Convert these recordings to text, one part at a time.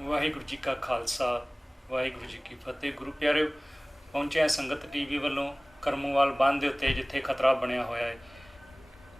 ਵਾਹਿਗੁਰੂ ਜੀ ਕਾ ਖਾਲਸਾ, ਵਾਹਿਗੁਰੂ ਜੀ ਕੀ ਫਤਿਹ। ਗੁਰੂ ਪਿਆਰਿਓ ਪਹੁੰਚਿਆ ਸੰਗਤ ਟੀਵੀ ਵੱਲੋਂ ਕਰਮੂਵਾਲ ਬੰਨ੍ਹ ਦੇ ਉੱਤੇ ਜਿੱਥੇ ਖਤਰਾ ਬਣਿਆ ਹੋਇਆ ਹੈ।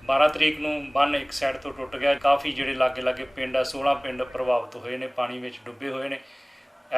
12 ਤਰੀਕ ਨੂੰ ਬੰਨ ਇੱਕ ਸਾਈਡ ਤੋਂ ਟੁੱਟ ਗਿਆ। ਕਾਫੀ ਜਿਹੜੇ ਲਾਗੇ ਲਾਗੇ ਪਿੰਡ ਆ 16 ਪਿੰਡ ਪ੍ਰਭਾਵਿਤ ਹੋਏ ਨੇ, ਪਾਣੀ ਵਿੱਚ ਡੁੱਬੇ ਹੋਏ ਨੇ।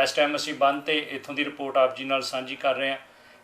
ਇਸ ਟਾਈਮ ਅਸੀਂ ਬੰਨ ਤੇ ਇੱਥੋਂ ਦੀ ਰਿਪੋਰਟ ਆਪ ਜੀ ਨਾਲ ਸਾਂਝੀ ਕਰ ਰਹੇ ਹਾਂ।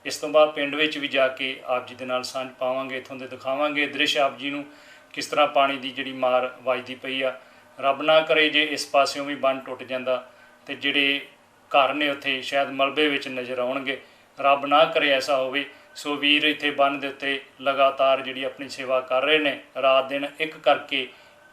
ਇਸ ਤੋਂ ਬਾਅਦ ਪਿੰਡ ਵਿੱਚ ਵੀ ਜਾ ਕੇ ਆਪ ਜੀ ਦੇ ਨਾਲ ਸਾਂਝ ਪਾਵਾਂਗੇ, ਇੱਥੋਂ ਦੇ ਦਿਖਾਵਾਂਗੇ। ਦ੍ਰਿਸ਼ ਆਪ ਜੀ ਨੂੰ ਕਿਸ ਤਰ੍ਹਾਂ ਪਾਣੀ ਦੀ ਜਿਹੜੀ ਮਾਰ ਵੱਜਦੀ ਪਈ ਆ ਰੱਬ ਨਾ ਕਰੇ ਜੇ ਇਸ ਪਾਸਿਓਂ ਵੀ ਬੰਨ ਟੁੱਟ ਜਾਂਦਾ ਤੇ ਜਿਹੜੇ ਘਰ ਨੇ ਉੱਥੇ ਸ਼ਾਇਦ ਮਲਬੇ ਵਿੱਚ ਨਜ਼ਰ ਆਉਣਗੇ। ਰੱਬ ਨਾ ਕਰੇ ਐਸਾ ਹੋਵੇ ਸੋ ਵੀਰ ਇੱਥੇ ਬੰਨ ਦੇ ਉੱਤੇ ਲਗਾਤਾਰ ਜਿਹੜੀ ਆਪਣੀ ਸੇਵਾ ਕਰ ਰਹੇ ਨੇ ਰਾਤ ਦਿਨ ਇੱਕ ਕਰਕੇ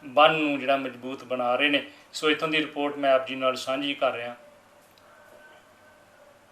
ਬੰਨ ਨੂੰ ਜਿਹੜਾ ਮਜ਼ਬੂਤ ਬਣਾ ਰਹੇ ਨੇ। ਸੋ ਇੱਥੋਂ ਦੀ ਰਿਪੋਰਟ ਮੈਂ ਆਪ ਜੀ ਨਾਲ ਸਾਂਝੀ ਕਰ ਰਿਹਾ।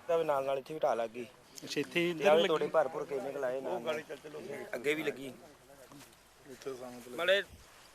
ਦਾ ਵੀ ਨਾਲ ਨਾਲ ਇੱਥੇ ਵੀ ਢਾਹ ਲੱਗ ਗਈ। ਅੱਛਾ ਇੱਥੇ ਤੇ ਆਵੇ ਤੋੜੇ ਭਰਪੂਰ ਕਿੰਨੇ ਲਾਏ ਨਾਲ ਅੱਗੇ ਵੀ ਲੱਗੀ। ਮਲੇ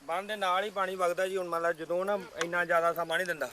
ਬੰਨ ਦੇ ਨਾਲ ਹੀ ਪਾਣੀ ਵਗਦਾ ਜੀ ਹੁਣ ਮੰਨ ਲਾ ਜਦੋਂ ਨਾ ਇੰਨਾ ਜ਼ਿਆਦਾ ਸਮਾਂ ਨਹੀਂ ਦਿੰਦਾ।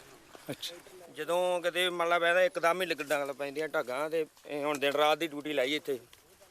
ਅੱਛਾ। ਜਦੋਂ ਕਿਤੇ ਮੰਨ ਲਾ ਬਹਿਦਾ ਇੱਕਦਮ ਹੀ ਲੱਗਣ ਲੱਗ ਪੈਂਦੀਆਂ ਢਾਗਾਂ ਤੇ ਇਹ ਹੁਣ ਦਿਨ ਰਾਤ ਦੀ ਡਿਊਟੀ ਲਾਈ ਇੱਥੇ।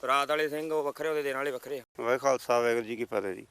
ਰਾਤ ਵਾਲੇ ਸਿੰਘ ਉਹ ਵੱਖਰੇ ਉਹਦੇ ਦਿਨ ਵਾਲੇ ਵੱਖਰੇ ਆ। ਵਾਹਿ ਖਾਲਸਾ ਵਾਹਿਗੁਰੂ ਜੀ ਕੀ ਫਤਿਹ ਜੀ।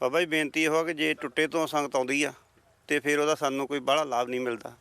ਬਾਬਾ ਜੀ ਬੇਨਤੀ ਇਹ ਹੋ ਕਿ ਜੇ ਟੁੱਟੇ ਤੋਂ ਸੰਗਤ ਆਉਂਦੀ ਆ ਤੇ ਫਿਰ ਉਹਦਾ ਸਾਨੂੰ ਕੋਈ ਬਾਹਲਾ ਲਾਭ ਨਹੀਂ ਮਿਲਦਾ।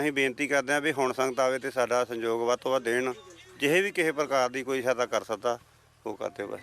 ਅਸੀਂ ਬੇਨਤੀ ਕਰਦੇ ਹਾਂ ਵੀ ਹੁਣ ਸੰਗਤ ਆਵੇ ਤੇ ਸਾਡਾ ਸੰਯੋਗ ਵੱਧ ਤੋਂ ਵੱਧ ਦੇਣ। ਜਿਹੇ ਵੀ ਕਿਸੇ ਪ੍ਰਕਾਰ ਦੀ ਕੋਈ ਸਹਾਇਤਾ ਕਰ ਸਕਦਾ ਉਹ ਕਰਦੇ ਬਸ।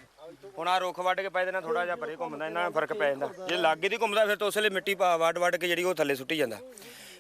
ਹੁਣ ਆ ਰੁੱਖ ਵੱਢ ਕੇ ਪੈ ਦੇਣਾ ਥੋੜਾ ਜਿਹਾ ਪਰੇ ਘੁੰਮਦਾ ਇਹਨਾਂ ਨਾਲ ਫ਼ਰਕ ਪੈ ਜਾਂਦਾ। ਜੇ ਲਾਗੇ ਦੀ ਘੁੰਮਦਾ, ਫਿਰ ਤਾਂ ਉਸ ਵੇਲੇ ਮਿੱਟੀ ਪਾ ਵੱਢ ਵੱਢ ਕੇ ਜਿਹੜੀ ਉਹ ਥੱਲੇ ਸੁੱਟੀ ਜਾਂਦਾ।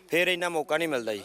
ਫਿਰ ਇੰਨਾ ਮੌਕਾ ਨਹੀਂ ਮਿਲਦਾ ਜੀ।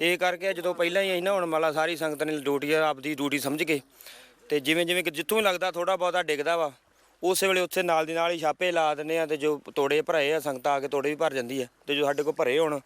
ਇਹ ਕਰਕੇ ਜਦੋਂ ਪਹਿਲਾਂ ਹੀ ਅਸੀਂ ਨਾ ਹੁਣ ਮਾਲਾ ਸਾਰੀ ਸੰਗਤ ਨੇ ਡਿਊਟੀ ਆਪਦੀ ਡਿਊਟੀ ਸਮਝ ਕੇ, ਤੇ ਜਿਵੇਂ ਜਿਵੇਂ ਕਿ ਜਿੱਥੋਂ ਵੀ ਲੱਗਦਾ ਥੋੜਾ ਬਹੁਤਾ ਡਿੱਗਦਾ ਵਾ, ਉਸੇ ਵੇਲੇ ਉੱਥੇ ਨਾਲ ਦੀ ਨਾਲ ਹੀ ਛਾਪੇ ਲਾ ਦਿੰਦੇ ਆ, ਤੇ ਜੋ ਤੋੜੇ ਭਰਾਏ ਆ, ਸੰਗਤ ਆ ਕੇ ਤੋੜੇ ਵੀ ਭਰ ਜਾਂਦੀ ਆ, ਤੇ ਜੋ ਸਾਡੇ ਕੋਲ ਭਰੇ ਹੋਣ,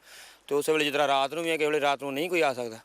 ਤੇ ਉਸੇ ਵੇਲੇ ਜਿੱਦਾਂ ਰਾਤ ਨੂੰ ਵੀ ਆ, ਕਿਸੇ ਵੇਲੇ ਰਾਤ ਨੂੰ ਨਹੀਂ ਕੋਈ ਆ ਸਕਦਾ।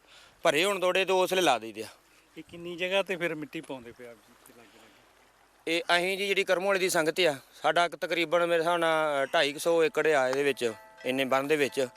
ਭਰੇ ਹੋਣ ਤੋੜੇ ਤੇ ਉਸ ਵੇਲੇ ਲਾ ਦਈਦੇ ਆ। ਇਹ ਕਿੰਨੀ ਜਗ੍ਹਾ ਤੇ ਫਿਰ ਮਿੱਟੀ ਪਾਉਂਦੇ ਪਿਆ ਆਪ ਜੀ ਇੱਥੇ ਲਾਗੇ ਲਾਗੇ ਇਹ ਅਸੀਂ ਜੀ ਜਿਹੜੀ ਕਰਮੋਲੇ ਦੀ ਸੰਗਤ ਆ ਸਾਡਾ ਕੁ ਤਕਰੀਬਨ ਮੇਰੇ ਹਿਸਾਬ ਨਾਲ 250 ਏਕੜ ਆ ਇਹਦੇ ਵਿੱਚ ਇੰਨੇ ਬੰਨ ਦੇ ਵਿੱਚ।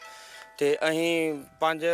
ਤੇ ਅਸੀਂ 5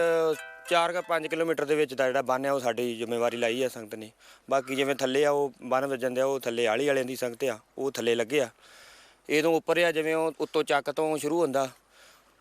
4 ਕ 5 ਕਿਲੋਮੀਟਰ ਦੇ ਵਿੱਚ ਦਾ ਜਿਹੜਾ ਬੰਨ ਆ ਉਹ ਸਾਡੀ ਜ਼ਿੰਮੇਵਾਰੀ ਲਾਈ ਆ ਸੰਗਤ ਨੇ। ਬਾਕੀ ਜਿਵੇਂ ਥੱਲੇ ਆ ਉਹ ਬੰਨ ਵੱਜਣ ਦੇ ਆ ਉਹ ਥੱਲੇ ਆਲੀ ਵਾਲਿਆਂ ਦੀ ਸੰਗਤ ਆ ਉਹ ਥੱਲੇ ਲੱਗੇ ਆ। ਇਹ ਤੋਂ ਉੱਪਰ ਆ ਜਿਵੇਂ ਉਹ ਉੱਤੋਂ ਚੱਕ ਤੋਂ ਸ਼ੁਰੂ ਹੁੰਦਾ।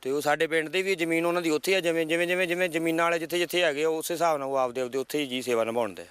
ਤੇ ਉਹ ਸਾਡੇ ਪਿੰਡ ਦੀ ਵੀ ਜ਼ਮੀਨ ਉਹਨਾਂ ਦੀ ਉੱਥੇ ਆ ਜਿਵੇਂ ਜਿਵੇਂ ਜਿਵੇਂ ਜਿਵੇਂ ਜ਼ਮੀਨਾਂ ਵਾਲੇ ਜਿੱਥੇ ਜਿੱਥੇ ਹੈਗੇ ਆ, ਉਸ ਹਿਸਾਬ ਨਾਲ ਉਹ ਆਪਦੇ ਆਪਦੇ ਉੱਥੇ ਹੀ ਜੀ ਸੇਵਾ ਨਿਭਾਉਂਦੇ ਆ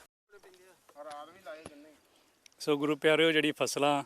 ਸੋ ਗੁਰੂ ਪਿਆਰਿਓ ਜਿਹੜੀ ਫਸਲਾਂ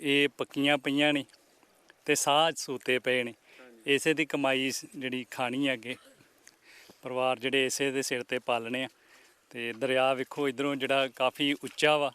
ਇਹ ਪੱਕੀਆਂ ਪਈਆਂ ਨੇ ਤੇ ਸਾਹ ਸੂਤੇ ਪਏ ਨੇ ਇਸੇ ਦੀ ਕਮਾਈ ਜਿਹੜੀ ਖਾਣੀ ਹੈ ਅੱਗੇ ਪਰਿਵਾਰ ਜਿਹੜੇ ਇਸੇ ਦੇ ਸਿਰ ਤੇ ਪਾਲਣੇ ਆ ਤੇ ਦਰਿਆ ਵੇਖੋ ਇਧਰੋਂ ਜਿਹੜਾ ਕਾਫੀ ਉੱਚਾ ਵਾ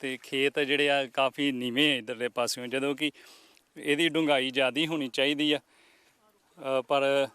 ਤੇ ਖੇਤ ਜਿਹੜੇ ਆ ਕਾਫੀ ਨੀਵੇਂ ਇਧਰਲੇ ਪਾਸਿਓਂ ਜਦੋਂ ਕਿ ਇਹਦੀ ਡੂੰਘਾਈ ਜ਼ਿਆਦੀ ਹੋਣੀ ਚਾਹੀਦੀ ਆ। ਪਰ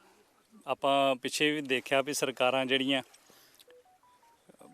ਆਪਾਂ ਪਿੱਛੇ ਵੀ ਦੇਖਿਆ ਵੀ ਸਰਕਾਰਾਂ ਜਿਹੜੀਆਂ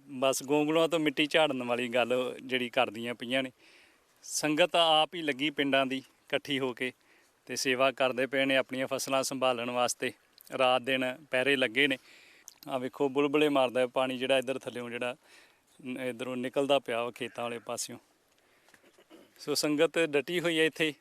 ਬਸ ਗੋਂਗਲੋਆਂ ਤੋਂ ਮਿੱਟੀ ਝਾੜਨ ਵਾਲੀ ਗੱਲ ਜਿਹੜੀ ਕਰਦੀਆਂ ਪਈਆਂ ਨੇ। ਸੰਗਤ ਆਪ ਹੀ ਲੱਗੀ ਪਿੰਡਾਂ ਦੀ ਇਕੱਠੀ ਹੋ ਕੇ ਤੇ ਸੇਵਾ ਕਰਦੇ ਪਏ ਨੇ ਆਪਣੀਆਂ ਫਸਲਾਂ ਸੰਭਾਲਣ ਵਾਸਤੇ। ਰਾਤ ਦਿਨ ਪੈਰੇ ਲੱਗੇ ਨੇ। ਆ ਵੇਖੋ, ਬੁਲਬੁਲੇ ਮਾਰਦਾ ਹੈ ਪਾਣੀ ਜਿਹੜਾ ਇੱਧਰ ਥੱਲੇੋਂ ਜਿਹੜਾ ਨ- ਇੱਧਰੋਂ ਨਿਕਲਦਾ ਪਿਆ ਵਾ ਖੇਤਾਂ ਵਾਲੇ ਪਾਸਿਓਂ। ਸੋ ਸੰਗਤ ਡਟੀ ਹੋਈ ਹੈ ਇੱਥੇ?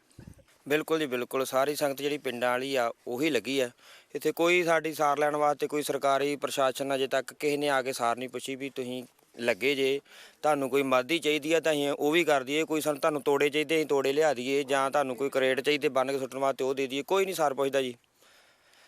ਬਿਲਕੁਲ ਜੀ ਬਿਲਕੁਲ। ਸਾਰੀ ਸੰਗਤ ਜਿਹੜੀ ਪਿੰਡਾਂ ਵਾਲੀ ਆ, ਉਹੀ ਲੱਗੀ ਆ। ਇੱਥੇ ਕੋਈ ਸਾਡੀ ਸਾਰ ਲੈਣ ਵਾਸਤੇ ਕੋਈ ਸਰਕਾਰੀ ਪ੍ਰਸ਼ਾਸਨ ਅਜੇ ਤੱਕ ਕਿਸੇ ਨੇ ਆ ਕੇ ਸਾਰ ਨਹੀਂ ਪੁੱਛੀ ਵੀ ਤੁਸੀਂ ਲੱਗੇ ਜੇ, ਤੁਹਾਨੂੰ ਕੋਈ ਮਦਦ ਚਾਹੀਦੀ ਆ ਤਾਂ ਅਸੀਂ ਉਹ ਵੀ ਕਰ ਦਈਏ, ਕੋਈ ਸਾਨੂੰ ਤੁਹਾਨੂੰ ਤੋੜੇ ਚਾਹੀਦੇ ਅਸੀਂ ਤੋੜੇ ਲਿਆ ਦਈਏ ਜਾਂ ਤੁਹਾਨੂੰ ਕੋਈ ਕਰੇਟ ਚਾਹੀਦੇ ਬੰਨ ਕੇ ਸੁੱਟਣ ਵਾਸਤੇ ਉਹ ਦੇ ਦਈਏ, ਕੋਈ ਨਹੀਂ ਸਾਰ ਪੁੱਛਦਾ ਜੀ।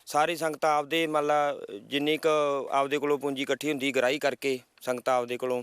ਸਾਰੀ ਸੰਗਤ ਆਪਦੇ ਮਤਲਬ ਜਿੰਨੀ ਕ ਆਪਦੇ ਕੋਲੋਂ ਪੂੰਜੀ ਇਕੱਠੀ ਹੁੰਦੀ ਗਰਾਈ ਕਰਕੇ ਸੰਗਤ ਆਪਦੇ ਕੋਲੋਂ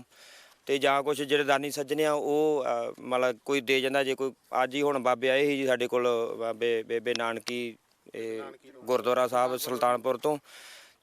ਤੇ ਜਾਂ ਕੁਝ ਜਿਹੜੇ ਦਾਨੀ ਸੱਜਣੇ ਆ, ਉਹ ਮਤਲਬ ਕੋਈ ਦੇ ਜਾਂਦਾ ਜੇ ਕੋਈ, ਅੱਜ ਹੀ ਹੁਣ ਬਾਬੇ ਆਏ ਸੀ ਜੀ ਸਾਡੇ ਕੋਲ, ਬਾਬੇ, ਬੇਬੇ ਨਾਨਕੀ ਇਹ ਗੁਰਦੁਆਰਾ ਸਾਹਿਬ ਸੁਲਤਾਨਪੁਰ ਤੋਂ।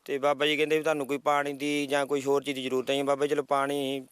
ਤੇ ਬਾਬਾ ਜੀ ਕਹਿੰਦੇ ਵੀ ਤੁਹਾਨੂੰ ਕੋਈ ਪਾਣੀ ਦੀ ਜਾਂ ਕੋਈ ਹੋਰ ਚੀਜ਼ ਦੀ ਜ਼ਰੂਰਤ ਨਹੀਂ। ਬਾਬਾ ਜੀ, ਚਲੋ ਪਾਣੀ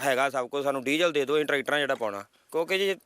ਹੈਗਾ ਸਭ ਕੁਝ ਸਾਨੂੰ ਡੀਜ਼ਲ ਦੇ ਦਿਓ ਅਸੀਂ ਟਰੈਕਟਰਾਂ ਜਿਹੜਾ ਪਾਉਣਾ। ਕਿਉਂਕਿ ਜੀ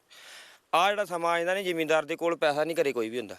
ਆ ਜਿਹੜਾ ਸਮਾਂ ਆਉਂਦਾ ਨਹੀਂ ਜ਼ਿਮੀਂਦਾਰ ਦੇ ਕੋਲ ਪੈਸਾ ਨਹੀਂ ਘਰੇ ਕੋਈ ਵੀ ਹੁੰਦਾ।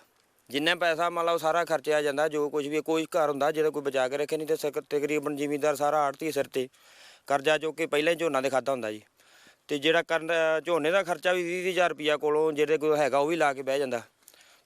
ਜਿੰਨਾ ਪੈਸਾ ਮੰਨ ਲਓ ਸਾਰਾ ਖਰਚਿਆ ਜਾਂਦਾ ਜੋ ਕੁਝ ਵੀ ਕੋਈ ਘਰ ਹੁੰਦਾ ਜਿਹੜਾ ਕੋਈ ਬਚਾ ਕੇ ਰੱਖੇ ਨਹੀਂ ਤੇ ਸਕ- ਤਕਰੀਬਨ ਜ਼ਿਮੀਂਦਾਰ ਸਾਰਾ ਆੜਤੀ ਸਿਰ ਤੇ ਕਰਜ਼ਾ ਚੁੱਕ ਕੇ ਪਹਿਲਾਂ ਹੀ ਝੋਨਾ ਦੇ ਖਾਦਾ ਹੁੰਦਾ ਜੀ। ਤੇ ਜਿਹੜਾ ਕਰਨ ਝੋਨੇ ਦਾ ਖਰਚਾ ਵੀ 20 ਹਜ਼ਾਰ ਰੁਪਿਆ ਕੋਲੋਂ ਜਿਹੜੇ ਕੋਈ ਹੈਗਾ ਉਹ ਵੀ ਲਾ ਕੇ ਬਹਿ ਜਾਂਦਾ।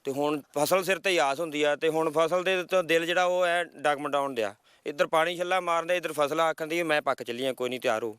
ਤੇ ਹੁਣ ਫਸਲ ਸਿਰ ਤੇ ਹੀ ਆਸ ਹੁੰਦੀ ਆ ਤੇ ਹੁਣ ਫਸਲ ਦੇ ਤੋਂ ਦਿਲ ਜਿਹੜਾ ਉਹ ਐ ਡਗਮਡਾਉਣ ਡਿਆ। ਇੱਧਰ ਪਾਣੀ ਛੱਲਾ ਮਾਰਦੇ ਇੱਧਰ ਫਸਲਾਂ ਆਖਣ ਦੀ ਮੈਂ ਪੱਕ ਚੱਲੀਆਂ ਕੋਈ ਨਹੀਂ ਤਿਆਰ ਹੋ।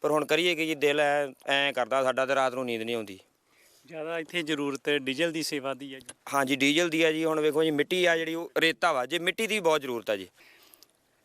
ਪਰ ਹੁਣ ਕਰੀਏ ਕਿ ਜੀ ਦਿਲ ਐ ਐ ਕਰਦਾ ਸਾਡਾ ਤੇ ਰਾਤ ਨੂੰ ਨੀਂਦ ਨਹੀਂ ਆਉਂਦੀ। ਜ਼ਿਆਦਾ ਇੱਥੇ ਜ਼ਰੂਰਤ ਡੀਜ਼ਲ ਦੀ ਸੇਵਾ ਦੀ ਹੈ ਜੀ। ਹਾਂਜੀ ਡੀਜ਼ਲ ਦੀ ਆ ਜੀ। ਹੁਣ ਵੇਖੋ ਜੀ ਮਿੱਟੀ ਆ ਜਿਹੜੀ ਉਹ ਰੇਤਾ ਵਾ ਜੇ ਮਿੱਟੀ ਦੀ ਬਹੁਤ ਜ਼ਰੂਰਤ ਆ ਜੀ।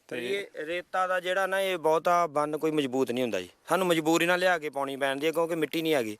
ਤੇ ਇਹ ਰੇਤਾ ਦਾ ਜਿਹੜਾ ਨਾ ਇਹ ਬਹੁਤਾ ਬੰਨ ਕੋਈ ਮਜ਼ਬੂਤ ਨਹੀਂ ਹੁੰਦਾ ਜੀ। ਸਾਨੂੰ ਮਜਬੂਰੀ ਨਾਲ ਲਿਆ ਕੇ ਪਾਉਣੀ ਪੈਂਦੀ ਹੈ ਕਿਉਂਕਿ ਮਿੱਟੀ ਨਹੀਂ ਹੈਗੀ।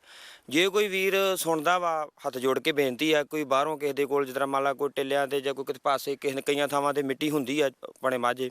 ਜੇ ਕੋਈ ਵੀਰ ਸੁਣਦਾ ਵਾ ਹੱਥ ਜੋੜ ਕੇ ਬੇਨਤੀ ਆ ਕੋਈ ਬਾਹਰੋਂ ਕਿਸੇ ਦੇ ਕੋਲ ਜਿਸ ਤਰ੍ਹਾਂ ਮੰਨ ਲਾ ਕੋਈ ਟਿੱਲਿਆਂ ਤੇ ਜਾਂ ਕੋਈ ਕਿਤੇ ਪਾਸੇ ਕਿਸੇ ਨੇ ਕਈਆਂ ਥਾਵਾਂ ਤੇ ਮਿੱਟੀ ਹੁੰਦੀ ਆ ਆਪਣੇ ਮਾਝੇ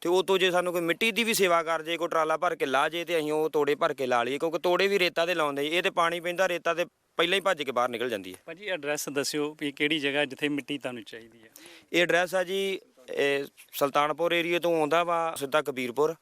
ਤੇ ਉਹ ਤੋਂ ਜੇ ਸਾਨੂੰ ਕੋਈ ਮਿੱਟੀ ਦੀ ਵੀ ਸੇਵਾ ਕਰ ਜੇ ਕੋਈ ਟਰਾਲਾ ਭਰ ਕੇ ਲਾ ਜੇ ਤੇ ਅਸੀਂ ਉਹ ਤੋੜੇ ਭਰ ਕੇ ਲਾ ਲਈਏ ਕਿਉਂਕਿ ਤੋੜੇ ਵੀ ਰੇਤਾ ਤੇ ਲਾਉਂਦੇ। ਇਹ ਤੇ ਪਾਣੀ ਪੈਂਦਾ ਰੇਤਾ ਤੇ ਪਹਿਲਾਂ ਹੀ ਭੱਜ ਕੇ ਬਾਹਰ ਨਿਕਲ ਜਾਂਦੀ ਹੈ ਭਾਜੀ ਐਡਰੈਸ ਦੱਸਿਓ ਵੀ ਕਿਹੜੀ ਜਗ੍ਹਾ ਜਿੱਥੇ ਮਿੱਟੀ ਤੁਹਾਨੂੰ ਚਾਹੀਦੀ ਹੈ ਇਹ ਐਡਰੈਸ ਆ ਜੀ ਇਹ ਸੁਲਤਾਨਪੁਰ ਏਰੀਏ ਤੋਂ ਆਉਂਦਾ ਵਾ, ਸਿੱਧਾ ਕਬੀਰਪੁਰ।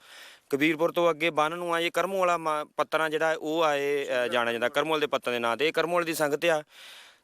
ਕਬੀਰਪੁਰ ਤੋਂ ਅੱਗੇ ਬੰਨ ਨੂੰ ਆ, ਇਹ ਕਰਮੋ ਵਾਲਾ ਮ- ਪੱਤਰਾਂ ਜਿਹੜਾ ਉਹ ਆਏ ਜਾਣਿਆ ਜਾਂਦਾ, ਕਰਮੋਲ ਦੇ ਪੱਤਰਾਂ ਦੇ ਨਾਂ ਤੇ। ਇਹ ਕਰਮੂਲ ਦੀ ਸੰਗਤ ਆ,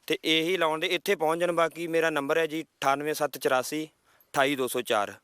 ਤੇ ਇਹੀ ਲਾਉਣ ਦੇ, ਇੱਥੇ ਪਹੁੰਚ ਜਾਣ, ਬਾਕੀ ਮੇਰਾ ਨੰਬਰ ਹੈ ਜੀ 98784 28204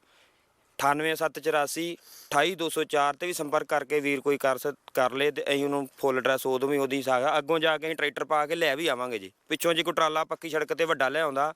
98784 28204 ਤੇ ਵੀ ਸੰਪਰਕ ਕਰਕੇ ਵੀਰ ਕੋਈ ਕਰ ਸਕ- ਕਰ ਲੇ, ਤੇ ਅਸੀਂ ਉਹਨੂੰ ਫੁੱਲ ਐਡਰੈਸ ਉਦੋਂ ਵੀ ਉਹਦੀ ਸਾਗਾ। ਅੱਗੋਂ ਜਾ ਕੇ ਅਸੀਂ ਟਰੈਕਟਰ ਪਾ ਕੇ ਲੈ ਵੀ ਆਵਾਂਗੇ ਜੀ। ਪਿੱਛੋਂ ਜੇ ਕੋਈ ਟਰਾਲਾ ਪੱਕੀ ਸੜਕ ਤੇ ਵੱਡਾ ਲੈ ਆਉਂਦਾ,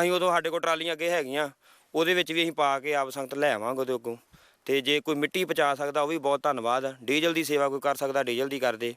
ਅਸੀਂ ਉਦੋਂ ਸਾਡੇ ਕੋਲ ਟਰਾਲੀਆਂ ਅੱਗੇ ਹੈਗੀਆਂ। ਉਹਦੇ ਵਿੱਚ ਵੀ ਅਸੀਂ ਪਾ ਕੇ ਆਪ ਸੰਗਤ ਲੈ ਆਵਾਂਗੇ ਉਹਦੇ ਅੱਗੋਂ। ਤੇ ਜੇ ਕੋਈ ਮਿੱਟੀ ਪਹੁੰਚਾ ਸਕਦਾ ਉਹ ਵੀ ਬਹੁਤ ਧੰਨਵਾਦ। ਆ ਡੀਜ਼ਲ ਦੀ ਸੇਵਾ ਕੋਈ ਕਰ ਸਕਦਾ ਡੀਜ਼ਲ ਦੀ ਕਰਦੇ।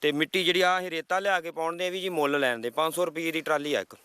ਤੇ ਮਿੱਟੀ ਜਿਹੜੀ ਆ ਅਸੀਂ ਰੇਤਾ ਲਿਆ ਕੇ ਪਾਉਣ ਦੇ ਵੀ ਜੀ ਮੁੱਲ ਲੈਣ ਦੇ 500 ਰੁਪਏ ਦੀ ਟਰਾਲੀ ਆ ਇੱਕ।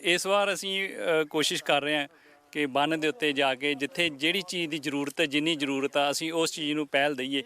ਇਸ ਵਾਰ ਅਸੀਂ ਅ, ਕੋਸ਼ਿਸ਼ ਕਰ ਰਹੇ ਹਾਂ ਕਿ ਬੰਨ ਦੇ ਉੱਤੇ ਜਾ ਕੇ ਜਿੱਥੇ ਜਿਹੜੀ ਚੀਜ਼ ਦੀ ਜ਼ਰੂਰਤ ਹੈ ਜਿੰਨੀ ਜ਼ਰੂਰਤ ਆ ਅਸੀਂ ਉਸ ਚੀਜ਼ ਨੂੰ ਪਹਿਲ ਦਈਏ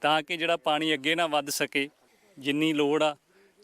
ਤਾਂ ਕਿ ਜਿਹੜਾ ਪਾਣੀ ਅੱਗੇ ਨਾ ਵੱਧ ਸਕੇ ਜਿੰਨੀ ਲੋੜ ਆ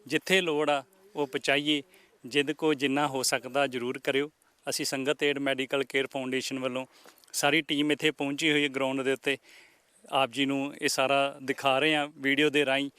ਜਿੱਥੇ ਲੋੜ ਆ ਉਹ ਪਹੁੰਚਾਈਏ। ਜਿੱਦ ਕੋ ਜਿੰਨਾ ਹੋ ਸਕਦਾ ਜ਼ਰੂਰ ਕਰਿਓ। ਅਸੀਂ ਸੰਗਤ ਏਡ ਮੈਡੀਕਲ ਕੇਅਰ ਫਾਊਂਡੇਸ਼ਨ ਵੱਲੋਂ ਸਾਰੀ ਟੀਮ ਇੱਥੇ ਪਹੁੰਚੀ ਹੋਈ ਹੈ ਗਰਾਊਂਡ ਦੇ ਉੱਤੇ। ਆਪ ਜੀ ਨੂੰ ਇਹ ਸਾਰਾ ਦਿਖਾ ਰਹੇ ਹਾਂ ਵੀਡੀਓ ਦੇ ਰਾਹੀਂ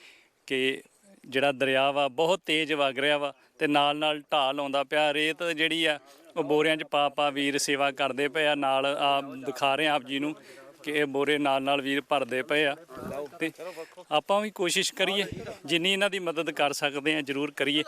ਕਿ ਜਿਹੜਾ ਦਰਿਆ ਵਾ, ਬਹੁਤ ਤੇਜ਼ ਵਗ ਰਿਹਾ ਵਾ ਤੇ ਨਾਲ ਨਾਲ ਢਾਲ ਆਉਂਦਾ ਪਿਆ। ਰੇਤ ਜਿਹੜੀ ਆ, ਉਹ ਬੋਰਿਆਂ 'ਚ ਪਾ ਪਾ ਵੀਰ ਸੇਵਾ ਕਰਦੇ ਪਏ ਆ। ਨਾਲ ਆਪ ਦਿਖਾ ਰਹੇ ਆ ਆਪ ਜੀ ਨੂੰ ਕਿ ਇਹ ਬੋਰੇ ਨਾਲ ਨਾਲ ਵੀਰ ਭਰਦੇ ਪਏ ਆ। ਤੇ ਆਪਾਂ ਵੀ ਕੋਸ਼ਿਸ਼ ਕਰੀਏ, ਜਿੰਨੀ ਇਹਨਾਂ ਦੀ ਮਦਦ ਕਰ ਸਕਦੇ ਆ ਜ਼ਰੂਰ ਕਰੀਏ।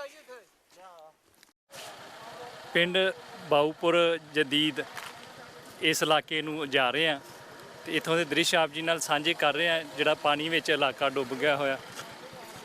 ਪਿੰਡ ਬਾਊਪੁਰ, ਜਦੀਦ ਇਸ ਇਲਾਕੇ ਨੂੰ ਜਾ ਰਹੇ ਆ ਤੇ ਇਥੋਂ ਦੇ ਦ੍ਰਿਸ਼ ਆਪ ਜੀ ਨਾਲ ਸਾਂਝੇ ਕਰ ਰਹੇ ਆ ਜਿਹੜਾ ਪਾਣੀ ਵਿੱਚ ਇਲਾਕਾ ਡੁੱਬ ਗਿਆ ਹੋਇਆ।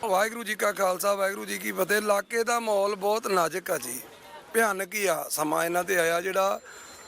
ਵਾਹਿਗੁਰੂ ਜੀ ਕਾ ਖਾਲਸਾ, ਵਾਹਿਗੁਰੂ ਜੀ ਕੀ ਫਤਿਹ। ਇਲਾਕੇ ਦਾ ਮਾਹੌਲ ਬਹੁਤ ਨਾਜ਼ੁਕ ਆ ਜੀ। ਭਿਆਨਕ ਹੀ ਆ ਸਮਾਂ ਇਹਨਾਂ ਤੇ ਆਇਆ ਜਿਹੜਾ।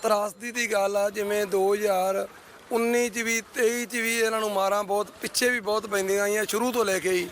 ਤਰਾਸਦੀ ਦੀ ਗੱਲ ਆ, ਜਿਵੇਂ 2019 ਚ ਵੀ 23 ਚ ਵੀ ਇਹਨਾਂ ਨੂੰ ਮਾਰਾਂ ਬਹੁਤ, ਪਿੱਛੇ ਵੀ ਬਹੁਤ ਪੈਂਦੀਆਂ ਆਈਆਂ, ਸ਼ੁਰੂ ਤੋਂ ਲੈ ਕੇ ਹੀ।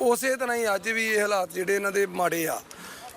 ਉਸੇ ਤਰ੍ਹਾਂ ਹੀ ਅੱਜ ਵੀ ਇਹ ਹਾਲਾਤ ਜਿਹੜੇ ਇਹਨਾਂ ਦੇ ਮਾੜੇ ਆ।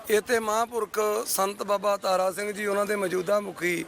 ਇੱਥੇ ਮਹਾਂਪੁਰਖ ਸੰਤ ਬਾਬਾ ਤਾਰਾ ਸਿੰਘ ਜੀ, ਉਹਨਾਂ ਦੇ ਮੌਜੂਦਾ ਮੁਖੀ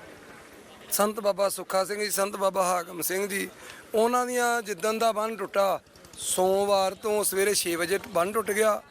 ਸੰਤ ਬਾਬਾ ਸੁੱਖਾ ਸਿੰਘ ਜੀ, ਸੰਤ ਬਾਬਾ ਹਾਕਮ ਸਿੰਘ ਜੀ, ਉਹਨਾਂ ਦੀਆਂ ਜਿੱਦਣ ਦਾ ਬੰਨ ਟੁੱਟਾ, ਸੋਮਵਾਰ ਤੋਂ ਸਵੇਰੇ 6 ਵਜੇ ਬੰਨ ਟੁੱਟ ਗਿਆ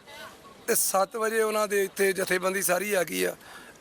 ਤੇ 7 ਵਜੇ ਉਹਨਾਂ ਦੇ ਇੱਥੇ ਜਥੇਬੰਦੀ ਸਾਰੀ ਆ ਗਈ ਆ।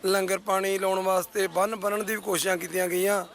ਲੰਗਰ ਪਾਣੀ ਲਾਉਣ ਵਾਸਤੇ ਬੰਨ ਬੰਨਣ ਦੀ ਵੀ ਕੋਸ਼ਿਸ਼ਾਂ ਕੀਤੀਆਂ ਗਈਆਂ।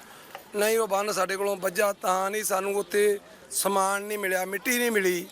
ਨਹੀਂ, ਉਹ ਬੰਨ ਸਾਡੇ ਕੋਲੋਂ ਵੱਜਾ ਤਾਂ ਨਹੀਂ, ਸਾਨੂੰ ਉੱਥੇ ਸਮਾਨ ਨਹੀਂ ਮਿਲਿਆ, ਮਿੱਟੀ ਨਹੀਂ ਮਿਲੀ।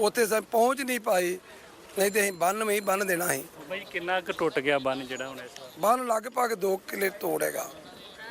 ਉੱਥੇ ਸਾ, ਪਹੁੰਚ ਨਹੀਂ ਪਾਏ। ਨਹੀਂ ਤੇ ਅਸੀਂ ਬੰਨ ਵੀ ਬੰਨ ਦੇਣਾ ਸੀ। ਬਾਈ ਕਿੰਨਾ ਕੁ ਟੁੱਟ ਗਿਆ ਬੰਨ ਜਿਹੜਾ ਹੁਣ ਇਸ ਵਾਰ? ਬੰਨ ਲਗਭਗ 2 ਕਿਲੇ ਤੋੜੇਗਾ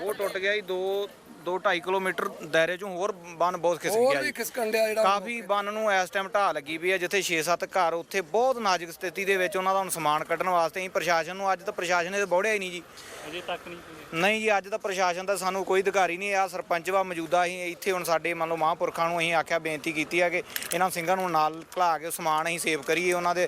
ਉਹ ਟੁੱਟ ਗਿਆ ਜੀ 2 2 2.5 ਕਿਲੋਮੀਟਰ ਦਾਇਰੇ ਚੋਂ ਹੋਰ ਬੰਨ ਬਹੁਤ ਖਿਸਕ ਹੋਰ ਗਿਆ ਵੀ ਜੀ। ਖਿਸਕਣ ਡਿਆ ਜਿਹੜਾ ਕਾਫੀ ਬੰਨ ਨੂੰ ਇਸ ਟਾਈਮ ਢਾਹ ਲੱਗੀ ਵੀ ਹੈ ਜਿੱਥੇ 6-7 ਘਰ ਉੱਥੇ ਬਹੁਤ ਨਾਜ਼ੁਕ ਸਥਿਤੀ ਦੇ ਵਿੱਚ ਉਹਨਾਂ ਦਾ ਹੁਣ ਸਮਾਨ ਕੱਢਣ ਵਾਸਤੇ ਅਸੀਂ ਪ੍ਰਸ਼ਾਸਨ ਨੂੰ ਅੱਜ ਤਾਂ ਪ੍ਰਸ਼ਾਸਨ ਨੇ ਬੋੜਿਆ ਹੀ ਨਹੀਂ ਜੀ। ਅਜੇ ਤੱਕ ਨਹੀਂ। ਨਹੀਂ ਜੀ ਅੱਜ ਤਾਂ ਪ੍ਰਸ਼ਾਸਨ ਦਾ ਸਾਨੂੰ ਕੋਈ ਅਧਿਕਾਰੀ ਨਹੀਂ ਆ ਸਰਪੰਚ ਵਾ ਮੌਜੂਦਾ ਅਸੀਂ ਇੱਥੇ ਹੁਣ ਸਾਡੇ ਮੰਨ ਲਓ ਮਹਾਂਪੁਰਖਾਂ ਨੂੰ ਅਸੀਂ ਆਖਿਆ ਬੇਨਤੀ ਕੀਤੀ ਹੈ ਕਿ ਇਹਨਾਂ ਸਿੰਘਾਂ ਨੂੰ ਨਾਲ ਘਲਾ ਕੇ ਸਮਾਨ ਅਸੀਂ ਸੇਵ ਕਰੀਏ ਉਹਨਾਂ ਦੇ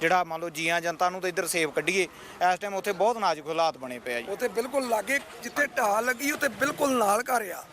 ਜਿਹੜਾ ਮੰਨ ਲਓ ਜੀਆਂ ਜਨਤਾ ਨੂੰ ਤਾਂ ਇੱਧਰ ਸੇਵ ਕੱਢੀਏ ਇਸ ਟਾਈਮ ਉੱਥੇ ਬਹੁਤ ਨਾਜ਼ੁਕ ਹਾਲਾਤ ਬਣੇ ਪਏ ਆ ਜੀ। ਉੱਥੇ ਬਿਲਕੁਲ ਲਾਗੇ ਜਿੱਥੇ ਢਾਲ ਲੱਗੀ ਉੱਥੇ ਬਿਲਕੁਲ ਨਾਲ ਘਰ ਆ।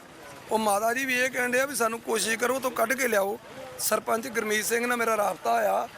ਉਹ ਮਾਤਾ ਜੀ ਵੀ ਇਹ ਕਹਿੰਦੇ ਆ ਵੀ ਸਾਨੂੰ ਕੋਸ਼ਿਸ਼ ਕਰੋ ਤੋਂ ਕੱਢ ਕੇ ਲਿਆਓ। ਸਰਪੰਚ ਗੁਰਮੀਤ ਸਿੰਘ ਨਾਲ ਮੇਰਾ ਰਾਬਤਾ ਹੋਇਆ।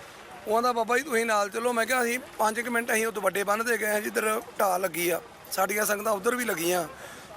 ਦਾ ਬਾਬਾ ਜੀ, ਤੁਸੀਂ ਨਾਲ ਚਲੋ। ਮੈਂ ਕਿਹਾ, ਅਸੀਂ 5 ਮਿੰਟ ਅਸੀਂ ਉਹ ਵੱਡੇ ਬੰਨ ਤੇ ਗਏ ਹਾਂ ਜਿੱਧਰ ਢਾਹ ਲੱਗੀ ਆ। ਸਾਡੀਆਂ ਸੰਗਤਾਂ ਉਧਰ ਵੀ ਲੱਗੀਆਂ।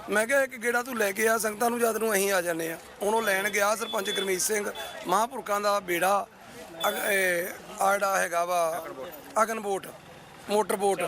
ਮੈਂ ਕਿਹਾ, ਇੱਕ ਗੇੜਾ ਤੂੰ ਲੈ ਕੇ ਆ, ਸੰਗਤਾਂ ਨੂੰ ਜਦ ਨੂੰ ਅਸੀਂ ਆ ਜਾਂਦੇ ਆ। ਹੁਣ ਉਹ ਲੈਣ ਗਿਆ ਸਰਪੰਚ ਗੁਰਮੀਤ ਸਿੰਘ ਮਹਾਂਪੁਰਖਾਂ ਦਾ ਬੇੜਾ। ਅਗ- ਇਹ ਆੜਾ ਹੈਗਾ ਵਾ, ਅਗਨ ਬੋਟ, ਮੋਟਰ ਬੋਟ।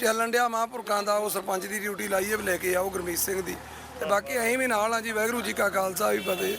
ਚੱਲਣ ਡਿਆ ਮਹਾਂਪੁਰਖਾਂ ਦਾ, ਉਹ ਸਰਪੰਚ ਦੀ ਡਿਊਟੀ ਲਾਈ ਹੈ ਵੀ ਲੈ ਕੇ ਆਓ ਗੁਰਮੀਤ ਸਿੰਘ ਦੀ। ਤੇ ਬਾਕੀ ਅਸੀਂ ਵੀ ਨਾਲ ਆ ਜੀ ਵਾਹਿਗੁਰੂ ਜੀ ਕਾ ਖਾਲਸਾ ਵੀ ਫਤਿਹ।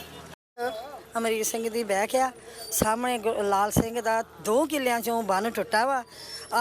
ਅਮਰੀਕ ਸਿੰਘ ਦੀ ਬਹਿ ਆ। ਸਾਹਮਣੇ ਗੁ- ਲਾਲ ਸਿੰਘ ਦਾ 2 ਕਿੱਲਿਆਂ ਚੋਂ ਬੰਨ ਟੁੱਟਾ ਵਾ।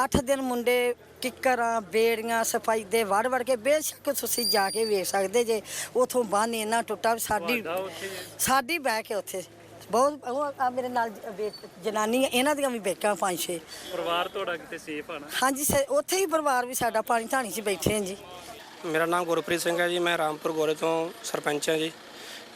8 ਦਿਨ ਮੁੰਡੇ ਕਿੱਕਰਾਂ ਬੇੜੀਆਂ ਸਫ਼ਾਈ ਦੇ ਵੜ ਵੜ ਕੇ ਬੇਸ਼ੱਕ ਤੁਸੀਂ ਜਾ ਕੇ ਵੇਖ ਸਕਦੇ ਜੇ ਉਥੋਂ ਬੰਨ ਇੰਨਾ ਟੁੱਟਾ ਵੀ ਸਾਡੀ ਸਾਡੀ ਬਹਿ ਕੇ ਉੱਥੇ। ਬਹੁਤ ਉਹ ਆ ਮੇਰੇ ਨਾਲ ਜ- ਬੇ- ਜਨਾਨੀ ਆ, ਇਹਨਾਂ ਦੀਆਂ ਵੀ ਬੇਕਾਂ ਪੰਜ ਛੇ। ਪਰਿਵਾਰ ਤੁਹਾਡਾ ਕਿਤੇ ਸੇਫ ਆ ਨਾ? ਹਾਂਜੀ ਸ- ਉੱਥੇ ਹੀ ਪਰਿਵਾਰ ਵੀ ਸਾਡਾ ਪਾਣੀ ਧਾਣੀ 'ਚ ਬੈਠੇ ਹਾਂ ਜੀ। ਮੇਰਾ ਨਾਮ ਗੁਰਪ੍ਰੀਤ ਸਿੰਘ ਹੈ ਜੀ, ਮੈਂ ਰਾਮਪੁਰ ਗੋਰੇ ਤੋਂ ਸਰਪੰਚ ਹਾਂ ਜੀ।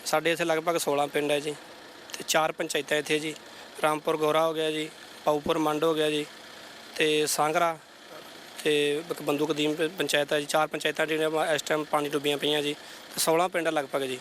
ਸਾਡੇ ਇੱਥੇ ਲਗਭਗ 16 ਪਿੰਡ ਹੈ ਜੀ ਤੇ ਚਾਰ ਪੰਚਾਇਤਾਂ ਇੱਥੇ ਜੀ। ਰਾਮਪੁਰ ਗੋਰਾ ਹੋ ਗਿਆ ਜੀ, ਪਾਉਪੁਰ ਮੰਡ ਹੋ ਗਿਆ ਜੀ ਤੇ ਸਾਂਗਰਾ ਤੇ ਇੱਕ ਬੰਦੂ ਕਦੀਮ ਪੰਚਾਇਤ ਹੈ ਜੀ। ਚਾਰ ਪੰਚਾਇਤਾਂ ਜਿਹੜੀਆਂ ਇਸ ਟਾਈਮ ਪਾਣੀ ਡੁੱਬੀਆਂ ਪਈਆਂ ਜੀ ਤੇ 16 ਪਿੰਡ ਲਗਭਗ ਜੀ।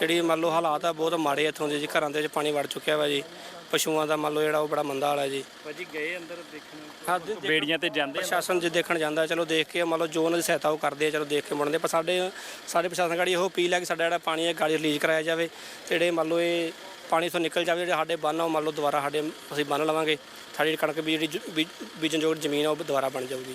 ਜਿਹੜੀ ਮੰਨ ਲਓ ਹਾਲਾਤ ਆ, ਬਹੁਤ ਮਾੜੇ ਇੱਥੋਂ ਦੇ ਜੀ, ਘਰਾਂ ਦੇ ਵਿੱਚ ਪਾਣੀ ਵੜ ਚੁੱਕਿਆ ਵਾ ਜੀ। ਪਸ਼ੂਆਂ ਦਾ ਮੰਨ ਲਓ ਜਿਹੜਾ ਉਹ ਬੜਾ ਮੰਦਾ ਹਾਲ ਹੈ ਜੀ। ਭਾਜੀ ਗਏ ਅੰਦਰ ਦੇਖਣ? ਹਾਂ, ਦੇ- ਬੇੜੀਆਂ ਤੇ ਜਾਂਦੇ ਪ੍ਰਸ਼ਾਸਨ ਜੇ ਦੇਖਣ ਜਾਂਦਾ ਚਲੋ ਦੇਖ ਕੇ ਮੰਨ ਲਓ ਜੋ ਉਹਨਾਂ ਦੀ ਸਹਾਇਤਾ ਉਹ ਕਰਦੇ ਆ ਚਲੋ ਦੇਖ ਕੇ ਮੁੜਦੇ ਪਰ ਸਾਡੇ ਸਾਡੇ ਪ੍ਰਸ਼ਾਸਨ ਗਾੜੀ ਇਹੋ ਅਪੀਲ ਹੈ ਕਿ ਸਾਡਾ ਜਿਹੜਾ ਪਾਣੀ ਹੈ ਗਾੜੀ ਰਿਲੀਜ਼ ਕਰਾਇਆ ਜਾਵੇ ਤੇ ਜਿਹੜੇ ਮੰਨ ਲਓ ਇਹ ਪਾਣੀ ਤੋਂ ਨਿਕਲ ਜਾਵੇ ਜਿਹੜੇ ਸਾਡੇ ਬੰਨ ਆ ਉਹ ਮੰਨ ਲਓ ਦੁਬਾਰਾ ਸਾਡੇ ਅਸੀਂ ਬੰਨ ਲਵਾਂਗੇ। ਸਾਡੀ ਕਣਕ ਵੀ ਜਿਹੜੀ ਜ- ਬੀਜ- ਬੀਜਣ ਯੋਗ ਜ਼ਮੀਨ ਆ ਉਹ ਦੁਬਾਰਾ ਬਣ ਜਾਊਗੀ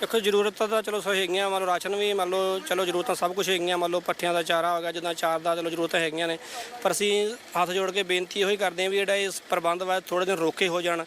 ਦੇਖੋ ਜ਼ਰੂਰਤਾਂ ਤਾਂ ਚਲੋ ਸੋ ਹੈਗੀਆਂ, ਮੰਨ ਲਓ ਰਾਸ਼ਨ ਵੀ ਮੰਨ ਲਓ, ਚਲੋ ਜ਼ਰੂਰਤਾਂ ਸਭ ਕੁਝ ਹੈਗੀਆਂ, ਮੰਨ ਲਓ ਪੱਠਿਆਂ ਦਾ ਚਾਰਾ ਹੋ ਗਿਆ, ਜਿੱਦਾਂ ਚਾਰ ਦਾ ਚਲੋ ਜ਼ਰੂਰਤਾਂ ਹੈਗੀਆਂ ਨੇ। ਪਰ ਅਸੀਂ ਹੱਥ ਜੋੜ ਕੇ ਬੇਨਤੀ ਇਹੋ ਹੀ ਕਰਦੇ ਹਾਂ ਵੀ ਜਿਹੜਾ ਇਸ ਪ੍ਰਬੰਧ ਵਾ ਥੋੜੇ ਦਿਨ ਰੋਕੇ ਹੋ ਜਾਣ।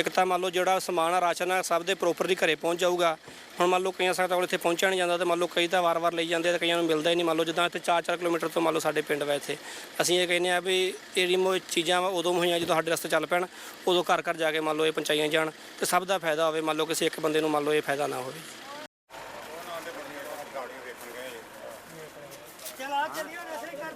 ਇੱਕ ਤਾਂ ਮੰਨ ਲਓ ਜਿਹੜਾ ਸਮਾਨ ਆ ਰਾਸ਼ਨ ਆ ਸਭ ਦੇ ਪ੍ਰੋਪਰਲੀ ਘਰੇ ਪਹੁੰਚ ਜਾਊਗਾ। ਹੁਣ ਮੰਨ ਲਓ ਕਈਆਂ ਸੰਗਤਾਂ ਕੋਲ ਇੱਥੇ ਪਹੁੰਚਿਆ ਨਹੀਂ ਜਾਂਦਾ ਤੇ ਮੰਨ ਲਓ ਕਈ ਤਾਂ ਵਾਰ-ਵਾਰ ਲਈ ਜਾਂਦੇ ਆ ਤੇ ਕਈਆਂ ਨੂੰ ਮਿਲਦਾ ਹੀ ਨਹੀਂ। ਮੰਨ ਲਓ ਜਿੱਦਾਂ ਇੱਥੇ 4-4 ਕਿਲੋਮੀਟਰ ਤੋਂ ਮੰਨ ਲਓ ਸਾਡੇ ਪਿੰਡ ਵਾ ਇੱਥੇ। ਅਸੀਂ ਇਹ ਕਹਿੰਦੇ ਆ ਵੀ ਜਿਹੜੀ ਮੋ ਚੀਜ਼ਾਂ ਵਾ ਉਦੋਂ ਮੁਹੱਈਆ ਜਦੋਂ ਸਾਡੇ ਰਸਤੇ ਚੱਲ ਪੈਣ ਉਦੋਂ ਘਰ ਘਰ ਜਾ ਕੇ ਮੰਨ ਲਓ ਇਹ ਪਹੁੰਚਾਈਆਂ ਜਾਣ ਤੇ ਸਭ ਦਾ ਫਾਇਦਾ ਹੋਵੇ। ਮੰਨ ਲਓ ਕਿਸੇ ਇੱਕ ਬੰਦੇ ਨੂੰ ਮੰਨ ਲਓ ਇਹ ਫਾਇਦਾ ਨਾ ਹੋਵੇ।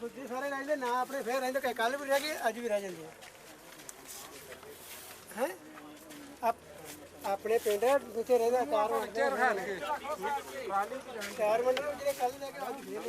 ਦੂਜੇ ਸਾਰੇ ਰਹਿੰਦੇ, ਨਾ ਆਪਣੇ ਫੇਰ ਰਹਿੰਦੇ, ਕਿ ਕੱਲ ਵੀ ਰਹਿ ਗਏ, ਅੱਜ ਵੀ ਰਹਿ ਜਾਂਦੇ ਹੈ? ਆਪਣੇ ਪਿੰਡ ਦੂਜੇ ਰਹਿੰਦੇ ਕਾਰ ਵੰਡਦੇ ਕਾਰ ਵੰਡਦੇ ਜਿਹੜੇ ਕੱਲ ਲੈ ਕੇ ਅੱਜ ਫੇਰ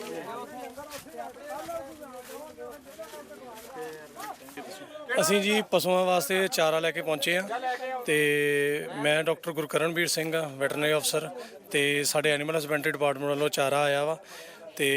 ਅਸੀਂ ਜੀ ਪਸ਼ੂਆਂ ਵਾਸਤੇ ਚਾਰਾ ਲੈ ਕੇ ਪਹੁੰਚੇ ਆ ਤੇ ਮੈਂ ਡਾਕਟਰ ਗੁਰਕਰਨਵੀਰ ਸਿੰਘ ਆ ਵੈਟਰਨਰੀ ਅਫਸਰ ਤੇ ਸਾਡੇ ਐਨੀਮਲ ਹਸਬੈਂਡਰੀ ਡਿਪਾਰਟਮੈਂਟ ਵੱਲੋਂ ਚਾਰਾ ਆਇਆ ਵਾ ਤੇ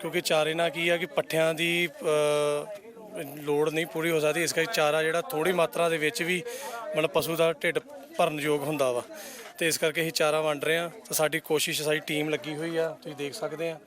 ਕਿਉਂਕਿ ਚਾਰੇ ਨਾਲ ਕੀ ਆ ਕਿ ਪੱਠਿਆਂ ਦੀ ਲੋੜ ਨਹੀਂ ਪੂਰੀ ਹੋ ਸਕਦੀ ਇਸ ਕਰਕੇ ਚਾਰਾ ਜਿਹੜਾ ਥੋੜੀ ਮਾਤਰਾ ਦੇ ਵਿੱਚ ਵੀ ਮਤਲਬ ਪਸ਼ੂ ਦਾ ਢਿੱਡ ਭਰਨ ਯੋਗ ਹੁੰਦਾ ਵਾ। ਤੇ ਇਸ ਕਰਕੇ ਅਸੀਂ ਚਾਰਾ ਵੰਡ ਰਹੇ ਆ ਤੇ ਸਾਡੀ ਕੋਸ਼ਿਸ਼ ਸਾਡੀ ਟੀਮ ਲੱਗੀ ਹੋਈ ਆ ਤੁਸੀਂ ਦੇਖ ਸਕਦੇ ਆ।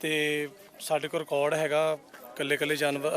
ਤੇ ਸਾਡੇ ਕੋਲ ਰਿਕਾਰਡ ਹੈਗਾ ਕੱਲੇ ਕੱਲੇ ਜਾਨਵਰ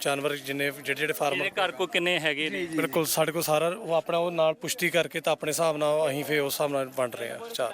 ਜਾਨਵਰ ਜਿੰਨੇ ਜਿਹੜੇ ਜਿਹੜੇ ਫਾਰਮ ਇਹਦੇ ਘਰ ਕੋ ਕਿੰਨੇ ਹੈਗੇ ਨੇ? ਬਿਲਕੁਲ ਸਾਡੇ ਕੋਲ ਸਾਰਾ ਉਹ ਆਪਣਾ ਉਹ ਨਾਲ ਪੁਸ਼ਟੀ ਕਰਕੇ ਤਾਂ ਆਪਣੇ ਹਿਸਾਬ ਨਾਲ ਅਸੀਂ ਫੇ ਉਸ ਹਿਸਾਬ ਨਾਲ ਵੰਡ ਰਹੇ ਆ ਚਾਰ।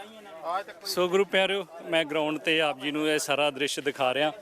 ਸੋ ਗੁਰੂ ਪਿਆਰਿਓ ਮੈਂ ਗਰਾਊਂਡ ਤੇ ਆਪ ਜੀ ਨੂੰ ਇਹ ਸਾਰਾ ਦ੍ਰਿਸ਼ ਦਿਖਾ ਰਿਹਾ।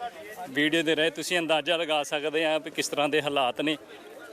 ਵੀਡੀਓ ਦੇ ਰਹੇ ਤੁਸੀਂ ਅੰਦਾਜ਼ਾ ਲਗਾ ਸਕਦੇ ਆ ਕਿ ਕਿਸ ਤਰ੍ਹਾਂ ਦੇ ਹਾਲਾਤ ਨੇ।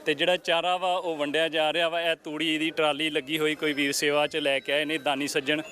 ਤੇ ਜਿਹੜਾ ਚਾਰਾ ਵਾ ਉਹ ਵੰਡਿਆ ਜਾ ਰਿਹਾ ਵਾ। ਇਹ ਤੂੜੀ ਦੀ ਟਰਾਲੀ ਲੱਗੀ ਹੋਈ ਕੋਈ ਵੀਰ ਸੇਵਾ 'ਚ ਲੈ ਕੇ ਆਏ ਨੇ ਦਾਨੀ ਸੱਜਣ।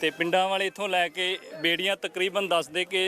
ਤੇ ਪਿੰਡਾਂ ਵਾਲੇ ਇਥੋਂ ਲੈ ਕੇ ਬੇੜੀਆਂ ਤਕਰੀਬਨ ਦੱਸਦੇ ਕਿ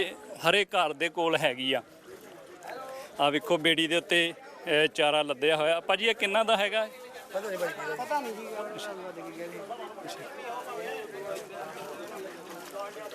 ਹਰੇ ਘਰ ਦੇ ਕੋਲ ਹੈਗੀ ਆ। ਆ ਵੇਖੋ ਬੇੜੀ ਦੇ ਉੱਤੇ ਚਾਰਾ ਲੱਦਿਆ ਹੋਇਆ। ਭਾਜੀ ਇਹ ਕਿੰਨਾ ਦਾ ਹੈਗਾ?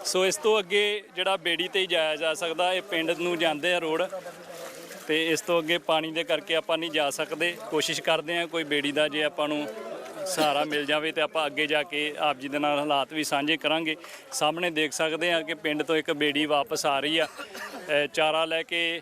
ਸੋ ਇਸ ਤੋਂ ਅੱਗੇ ਜਿਹੜਾ ਬੇੜੀ ਤੇ ਹੀ ਜਾਇਆ ਜਾ ਸਕਦਾ, ਇਹ ਪਿੰਡ ਨੂੰ ਜਾਂਦੇ ਆ ਰੋਡ। ਤੇ ਇਸ ਤੋਂ ਅੱਗੇ ਪਾਣੀ ਦੇ ਕਰਕੇ ਆਪਾਂ ਨਹੀਂ ਜਾ ਸਕਦੇ। ਕੋਸ਼ਿਸ਼ ਕਰਦੇ ਆ ਕੋਈ ਬੇੜੀ ਦਾ ਜੇ ਆਪਾਂ ਨੂੰ ਸਹਾਰਾ ਮਿਲ ਜਾਵੇ ਤੇ ਆਪਾਂ ਅੱਗੇ ਜਾ ਕੇ ਆਪ ਜੀ ਦੇ ਨਾਲ ਹਾਲਾਤ ਵੀ ਸਾਂਝੇ ਕਰਾਂਗੇ। ਸਾਹਮਣੇ ਦੇਖ ਸਕਦੇ ਆ ਕਿ ਪਿੰਡ ਤੋਂ ਇੱਕ ਬੇੜੀ ਵਾਪਸ ਆ ਰਹੀ ਆ। ਚਾਰਾ ਲੈ ਕੇ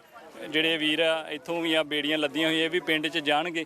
ਜਿਹੜੇ ਵੀਰ ਆ, ਇੱਥੋਂ ਵੀ ਆ, ਬੇੜੀਆਂ ਲੱਦੀਆਂ ਹੋਈਆਂ, ਇਹ ਵੀ ਪਿੰਡ 'ਚ ਜਾਣਗੇ।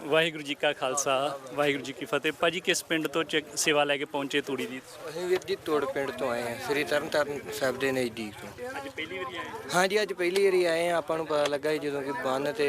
ਵਾਹਿਗੁਰੂ ਜੀ ਕਾ ਖਾਲਸਾ ਵਾਹਿਗੁਰੂ ਜੀ ਕੀ ਫਤਿਹ। ਭਾਜੀ ਕਿਸ ਪਿੰਡ ਤੋਂ ਚ- ਸੇਵਾ ਲੈ ਕੇ ਪਹੁੰਚੇ ਤੂੜੀ ਦੀ? ਅਸੀਂ ਵੀਰ ਜੀ ਤੋੜ ਪਿੰਡ ਤੋਂ ਆਏ ਹਾਂ ਸ੍ਰੀ ਤਰਨਤਾਰਨ ਸਾਹਿਬ ਦੇ ਨਜ਼ਦੀਕ ਤੋਂ। ਅੱਜ ਪਹਿਲੀ ਵਾਰੀ ਆਏ ਹਾਂਜੀ ਅੱਜ ਪਹਿਲੀ ਵਾਰੀ ਆਏ ਆ ਆਪਾਂ ਨੂੰ ਪਤਾ ਲੱਗਾ ਸੀ ਜਦੋਂ ਕਿ ਬੰਨ ਤੇ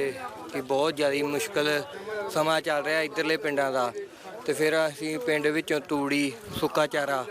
ਕਿ ਬਹੁਤ ਜ਼ਿਆਦਾ ਮੁਸ਼ਕਲ ਸਮਾਂ ਚੱਲ ਰਿਹਾ ਇਧਰਲੇ ਪਿੰਡਾਂ ਦਾ। ਤੇ ਫਿਰ ਅਸੀਂ ਪਿੰਡ ਵਿੱਚੋਂ ਤੂੜੀ ਸੁੱਕਾ ਚਾਰਾ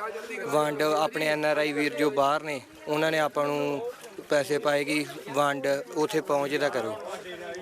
ਵੰਡ ਆਪਣੇ ਐਨ ਆਰ ਆਈ ਵੀਰ ਜੋ ਬਾਹਰ ਨੇ ਉਹਨਾਂ ਨੇ ਆਪਾਂ ਨੂੰ ਪੈਸੇ ਪਾਏ ਕਿ ਵੰਡ ਉਥੇ ਪਹੁੰਚਦਾ ਕਰੋ।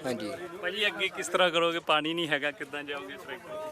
ਹਾਂਜੀ। ਭਾਜੀ ਅੱਗੇ ਕਿਸ ਤਰ੍ਹਾਂ ਕਰੋਗੇ? ਪਾਣੀ ਨਹੀਂ ਹੈਗਾ ਕਿੱਦਾਂ ਜਾਓਗੇ ਟਰੈਕਟਰ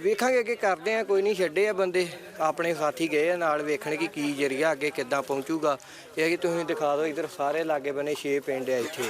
ਵੇਖਾਂਗੇ ਅੱਗੇ ਕਰਦੇ ਆ ਕੋਈ ਨਹੀਂ ਛੱਡੇ ਆ ਬੰਦੇ। ਆਪਣੇ ਸਾਥੀ ਗਏ ਆ ਨਾਲ ਵੇਖਣ ਕਿ ਕੀ ਜਰੀਆ ਅੱਗੇ ਕਿੱਦਾਂ ਪਹੁੰਚੂਗਾ। ਇਹ ਹੈ ਕਿ ਤੁਸੀਂ ਦਿਖਾ ਦਿਓ ਇਧਰ ਸਾਰੇ ਲਾਗੇ ਬਨੇ 6 ਪਿੰਡ ਆ ਇੱਥੇ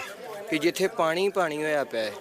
ਕਿ ਜਿੱਥੇ ਪਾਣੀ ਪਾਣੀ ਹੋਇਆ ਪਿਆ ਹੈ।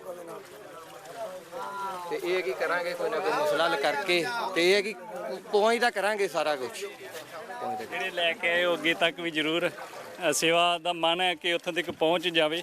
ਤੇ ਇਹ ਹੈ ਕਿ ਕਰਾਂਗੇ ਕੋਈ ਨਾ ਕੋਈ ਮਸਲਾ ਹੱਲ ਕਰਕੇ ਤੇ ਇਹ ਹੈ ਕਿ ਪਹੁੰਚਦਾ ਕਰਾਂਗੇ ਸਾਰਾ ਕੁਝ ਪਹੁੰਚਦਾ ਜਿਹੜੇ ਲੈ ਕੇ ਆਏ ਉਹ ਅੱਗੇ ਤੱਕ ਵੀ ਜ਼ਰੂਰ ਅ, ਸੇਵਾ ਦਾ ਮਨ ਹੈ ਕਿ ਉੱਥੋਂ ਤੱਕ ਪਹੁੰਚ ਜਾਵੇ।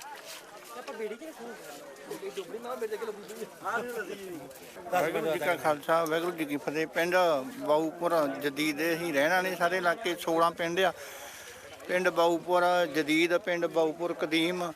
ਵਾਹਿਗੁਰੂ ਜੀ ਕਾ ਖਾਲਸਾ ਵਾਹਿਗੁਰੂ ਜੀ ਕੀ ਫਤਿਹ। ਪਿੰਡ ਬਾਊਪੁਰ ਜਦੀਦ ਦੇ ਅਸੀਂ ਰਹਿਣ ਵਾਲੇ ਸਾਰੇ ਇਲਾਕੇ 16 ਪਿੰਡ ਆ। ਪਿੰਡ ਬਾਊਪੁਰ ਜਦੀਦ ਪਿੰਡ ਬਾਊਪੁਰ ਕਦੀਮ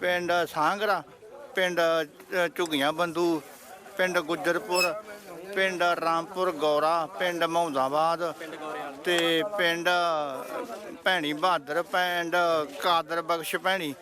ਪਿੰਡ ਸਾਂਗਰਾ ਪਿੰਡ ਅ, ਝੁੱਗੀਆਂ ਬੰਦੂ ਪਿੰਡ ਗੁੱਜਰਪੁਰ ਪਿੰਡ ਰਾਮਪੁਰ ਗੌਰਾ ਪਿੰਡ ਮੌਂਦਾਬਾਦ ਤੇ ਪਿੰਡ ਭੈਣੀ ਬਹਾਦਰ ਪਿੰਡ ਕਾਦਰ ਬਖਸ਼ ਭੈਣੀ।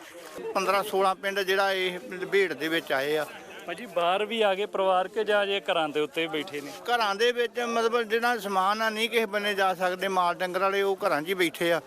15 16 ਪਿੰਡ ਜਿਹੜਾ ਇਹ ਭੇੜ ਦੇ ਵਿੱਚ ਆਏ ਆ। ਭਾਜੀ ਬਾਹਰ ਵੀ ਆ ਗਏ ਪਰਿਵਾਰ ਕੇ ਜਾਂ ਜੇ ਘਰਾਂ ਦੇ ਉੱਤੇ ਬੈਠੇ ਨੇ? ਘਰਾਂ ਦੇ ਵਿੱਚ ਮਤਲਬ ਜਿਹੜਾ ਸਮਾਨ ਆ ਨਹੀਂ ਕਿਸੇ ਬੰਨੇ ਜਾ ਸਕਦੇ ਮਾਲ ਡੰਗਰ ਵਾਲੇ ਉਹ ਘਰਾਂ 'ਚ ਹੀ ਬੈਠੇ ਆ।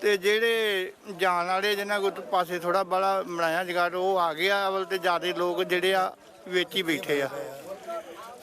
ਤੇ ਜਿਹੜੇ ਜਾਣ ਵਾਲੇ ਜਿਨ੍ਹਾਂ ਕੋਲ ਪਾਸੇ ਥੋੜਾ ਬੜਾ ਬਣਾਇਆ ਜਗਾੜ ਉਹ ਆ ਗਏ ਆ ਅਵਲ ਤੇ ਜਿਆਦੇ ਲੋਕ ਜਿਹੜੇ ਆ ਵਿੱਚ ਹੀ ਬੈਠੇ ਆ।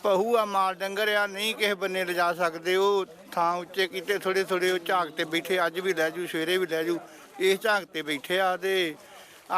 ਪਹੂ ਆ ਮਾਲ ਡੰਗਰ ਆ ਨਹੀਂ ਕਿਸੇ ਬੰਨੇ ਲਿਜਾ ਸਕਦੇ ਉਹ ਥਾਂ ਉੱਚੇ ਕੀਤੇ ਥੋੜੇ ਥੋੜੇ ਉਹ ਝਾਕ ਤੇ ਬੈਠੇ ਅੱਜ ਵੀ ਲੈ ਜੂ ਸਵੇਰੇ ਵੀ ਲੈ ਜੂ ਇਸ ਝਾਕ ਤੇ ਬੈਠੇ ਆ ਤੇ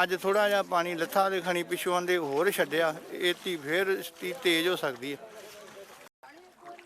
ਅੱਜ ਥੋੜਾ ਜਿਹਾ ਪਾਣੀ ਲੱਥਾ ਦੇ ਖਣੀ ਪਿਛੋਂ ਦੇ ਹੋਰ ਛੱਡਿਆ ਇਹ ਤੀ ਫੇਰ ਸਥਿਤੀ ਤੇਜ਼ ਹੋ ਸਕਦੀ ਹੈ।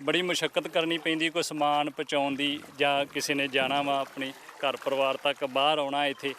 ਬੜੀ ਮੁਸ਼ਕਲ ਕਰਨੀ ਪੈਂਦੀ, ਕੋਈ ਸਮਾਨ ਪਹੁੰਚਾਉਣ ਦੀ ਜਾਂ ਕਿਸੇ ਨੇ ਜਾਣਾ ਵਾ, ਆਪਣੇ ਘਰ ਪਰਿਵਾਰ ਤੱਕ ਬਾਹਰ ਆਉਣਾ ਇੱਥੇ।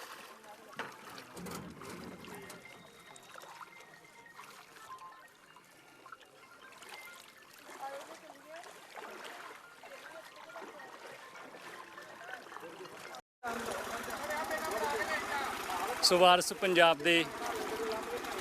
ਸੋ ਵਾਰਸ ਪੰਜਾਬ ਦੇ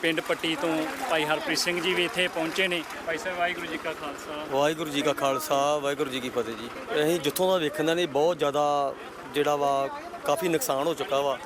ਪਿੰਡ ਪੱਟੀ ਤੋਂ ਭਾਈ ਹਰਪ੍ਰੀਤ ਸਿੰਘ ਜੀ ਵੀ ਇੱਥੇ ਪਹੁੰਚੇ ਨੇ। ਭਾਈ ਸਾਹਿਬ, ਵਾਹਿਗੁਰੂ ਜੀ ਕਾ ਖਾਲਸਾ। ਵਾਹਿਗੁਰੂ ਜੀ ਕਾ ਖਾਲਸਾ, ਵਾਹਿਗੁਰੂ ਜੀ ਕੀ ਫਤਿਹ ਜੀ। ਅਸੀਂ ਜਿੱਥੋਂ ਦਾ ਵੇਖਣ ਦਾ ਨਹੀਂ, ਬਹੁਤ ਜ਼ਿਆਦਾ ਜਿਹੜਾ ਵਾ ਕਾਫੀ ਨੁਕਸਾਨ ਹੋ ਚੁੱਕਾ ਵਾ।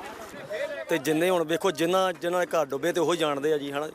ਤੇ ਜਿੰਨੇ ਹੁਣ ਵੇਖੋ ਜਿਨ੍ਹਾਂ ਜਿਨ੍ਹਾਂ ਦੇ ਘਰ ਡੁੱਬੇ ਤੇ ਉਹ ਜਾਣਦੇ ਆ ਜੀ, ਹਨਾ?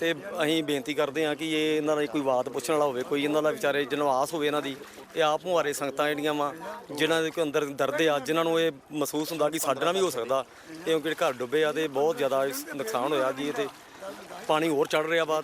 ਤੇ ਅਸੀਂ ਬੇਨਤੀ ਕਰਦੇ ਆ ਕਿ ਇਹ ਇਹਨਾਂ ਦਾ ਕੋਈ ਬਾਤ ਪੁੱਛਣ ਵਾਲਾ ਹੋਵੇ, ਕੋਈ ਇਹਨਾਂ ਦਾ ਵਿਚਾਰੇ ਜਿਹਨੂੰ ਆਸ ਹੋਵੇ ਇਹਨਾਂ ਦੀ, ਇਹ ਆਪ ਮੁਹਾਰੇ ਸੰਗਤਾਂ ਜਿਹੜੀਆਂ ਵਾ, ਜਿਨ੍ਹਾਂ ਦੇ ਕੋਈ ਅੰਦਰ ਦਰਦ ਆ, ਜਿਨ੍ਹਾਂ ਨੂੰ ਇਹ ਮਹਿਸੂਸ ਹੁੰਦਾ ਕਿ ਸਾਡੇ ਨਾਲ ਵੀ ਹੋ ਸਕਦਾ ਕਿਉਂਕਿ ਘਰ ਡੁੱਬੇ ਆ ਤੇ ਬਹੁਤ ਜ਼ਿਆਦਾ ਨੁਕਸਾਨ ਹੋਇਆ ਜੀ, ਇਹ ਤੇ ਪਾਣੀ ਹੋਰ ਚੜ ਰਿਹਾ ਵਾ।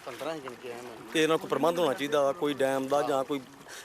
ਤੇ ਇਹਨਾਂ ਕੋਲ ਪ੍ਰਬੰਧ ਹੋਣਾ ਚਾਹੀਦਾ ਵਾ ਕੋਈ ਡੈਮ ਦਾ ਜਾਂ ਕੋਈ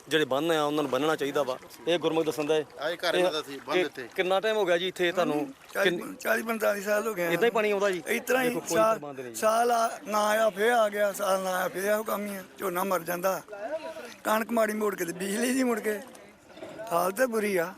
ਜਿਹੜੇ ਬੰਨ ਆ ਉਹਨਾਂ ਨੂੰ ਬੰਨਣਾ ਚਾਹੀਦਾ ਵਾ। ਇਹ ਗੁਰਮੁਖ ਦੱਸਣ ਦਾ ਆਏ ਘਰ ਇਹਨਾਂ ਦਾ ਸੀ, ਬੰਨ੍ਹ ਇਹ- ਦਿੱਤੇ। ਕਿੰਨਾ ਟਾਈਮ ਹੋ ਗਿਆ ਜੀ ਇੱਥੇ ਤੁਹਾਨੂੰ? 40 45 ਸਾਲ ਹੋ ਗਏ ਇਦਾਂ ਹੀ ਪਾਣੀ ਆਉਂਦਾ ਜੀ? ਇਸ ਤਰ੍ਹਾਂ ਹੀ ਸਾਲ ਨਾ ਆਇਆ ਫੇਰ ਆ ਗਿਆ ਸਾਲ ਨਾ ਆਇਆ ਫੇਰ ਉਹ ਕੰਮ ਹੀ ਆ। ਝੋਨਾ ਮਰ ਜਾਂਦਾ। ਕਣਕ ਮਾੜੀ ਮੋੜ ਕੇ ਤੇ ਬਿਜਲੀ ਦੀ ਮੁੜ ਕੇ। ਹਾਲਤ ਤੇ ਬੁਰੀ ਆ।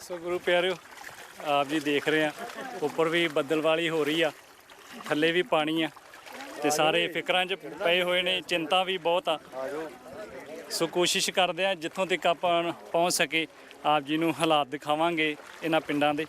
ਸੋ ਗੁਰੂ ਪਿਆਰਿਓ ਆਪ ਜੀ ਦੇਖ ਰਹੇ ਆ ਉੱਪਰ ਵੀ ਬੱਦਲਵਾਲੀ ਹੋ ਰਹੀ ਆ ਥੱਲੇ ਵੀ ਪਾਣੀ ਆ। ਤੇ ਸਾਰੇ ਫਿਕਰਾਂ 'ਚ ਪਏ ਹੋਏ ਨੇ, ਚਿੰਤਾ ਵੀ ਬਹੁਤ ਆ। ਸੋ ਕੋਸ਼ਿਸ਼ ਕਰਦੇ ਆ, ਜਿੱਥੋਂ ਤੱਕ ਆਪਾਂ ਪਹੁੰਚ ਸਕੇ, ਆਪ ਜੀ ਨੂੰ ਹਾਲਾਤ ਦਿਖਾਵਾਂਗੇ ਇਹਨਾਂ ਪਿੰਡਾਂ ਦੇ।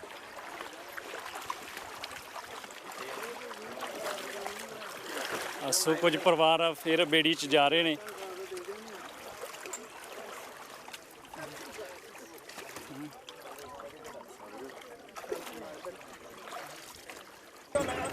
ਸੋ ਕੁਝ ਪਰਿਵਾਰ ਫਿਰ ਬੇੜੀ 'ਚ ਜਾ ਰਹੇ ਨੇ।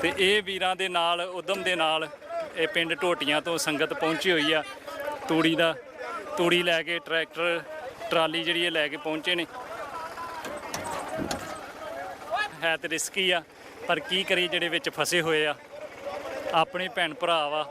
ਤੇ ਇਹ ਵੀਰਾਂ ਦੇ ਨਾਲ, ਉਦਮ ਦੇ ਨਾਲ ਇਹ ਪਿੰਡ ਟੋਟੀਆਂ ਤੋਂ ਸੰਗਤ ਪਹੁੰਚੀ ਹੋਈ ਆ। ਤੂੜੀ ਦਾ, ਤੂੜੀ ਲੈ ਕੇ ਟਰੈਕਟਰ, ਟਰਾਲੀ ਜਿਹੜੀ ਇਹ ਲੈ ਕੇ ਪਹੁੰਚੇ ਨੇ। ਹੈ ਤੇ ਰਿਸਕੀ ਆ, ਪਰ ਕੀ ਕਰੀ ਜਿਹੜੇ ਵਿੱਚ ਫਸੇ ਹੋਏ ਆ। ਆਪਣੇ ਭੈਣ ਭਰਾ ਵਾ।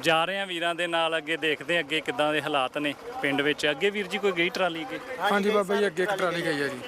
ਜਾ ਰਹੇ ਆ ਵੀਰਾਂ ਦੇ ਨਾਲ, ਅੱਗੇ ਦੇਖਦੇ ਅੱਗੇ ਕਿੱਦਾਂ ਦੇ ਹਾਲਾਤ ਨੇ ਪਿੰਡ ਵਿੱਚ। ਅੱਗੇ ਵੀਰ ਜੀ ਕੋਈ ਗਈ ਟਰਾਲੀ ਅੱਗੇ? ਹਾਂਜੀ ਬਾਬਾ ਜੀ, ਅੱਗੇ ਇੱਕ ਟਰਾਲੀ ਗਈ ਆ ਜੀ।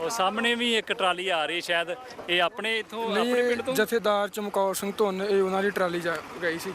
ਉਹ ਸਾਹਮਣੇ ਵੀ ਇੱਕ ਟਰਾਲੀ ਆ ਰਹੀ ਸ਼ਾਇਦ ਇਹ ਆਪਣੇ ਇਥੋਂ ਆਪਣੇ ਪਿੰਡ ਤੋਂ? ਜਥੇਦਾਰ ਚਮਕੌਰ ਸਿੰਘ ਧੁੰਨ ਇਹ ਉਹਨਾਂ ਦੀ ਟਰਾਲੀ ਜਾ ਗਈ ਸੀ।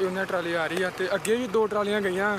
ਇਹ ਉਹਨਾਂ ਦੀ ਟਰਾਲੀ ਆ ਰਹੀ ਆ ਤੇ ਅੱਗੇ ਵੀ ਦੋ ਟਰਾਲੀਆਂ ਗਈਆਂ।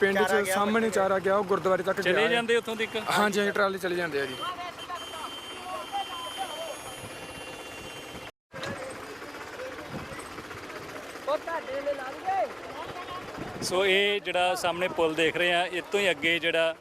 ਪਿੰਡ 'ਚ ਸਾਹਮਣੇ ਚਾਰਾ ਗਿਆ ਉਹ ਗੁਰਦੁਆਰੇ ਤੱਕ ਚਲੇ। ਜਾਂਦੇ ਉੱਥੋਂ ਤੱਕ? ਹਾਂਜੀ ਹਾਂਜੀ ਟਰਾਲੀ ਚਲੇ ਜਾਂਦੇ ਆ ਜੀ। ਸੋ ਇਹ ਜਿਹੜਾ ਸਾਹਮਣੇ ਪੁਲ ਦੇਖ ਰਹੇ ਆ ਇਤੋਂ ਹੀ ਅੱਗੇ ਜਿਹੜਾ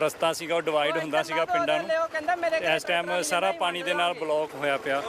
ਰਸਤਾ ਸੀਗਾ ਉਹ ਡਿਵਾਈਡ ਹੁੰਦਾ ਸੀਗਾ ਪਿੰਡਾਂ ਨੂੰ। ਇਸ ਟਾਈਮ ਸਾਰਾ ਪਾਣੀ ਦੇ ਨਾਲ ਬਲੌਕ ਹੋਇਆ ਪਿਆ।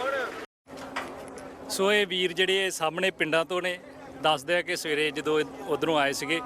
ਸੋ ਇਹ ਵੀਰ ਜਿਹੜੇ ਸਾਹਮਣੇ ਪਿੰਡਾਂ ਤੋਂ ਨੇ ਦੱਸਦੇ ਆ ਕਿ ਸਵੇਰੇ ਜਦੋਂ ਉਧਰੋਂ ਆਏ ਸੀਗੇ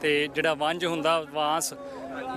ਤੇ ਜਿਹੜਾ ਵੰਜ ਹੁੰਦਾ ਵਾਂਸ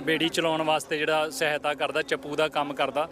ਬੇੜੀ ਚਲਾਉਣ ਵਾਸਤੇ ਜਿਹੜਾ ਸਹਾਇਤਾ ਕਰਦਾ ਚੱਪੂ ਦਾ ਕੰਮ ਕਰਦਾ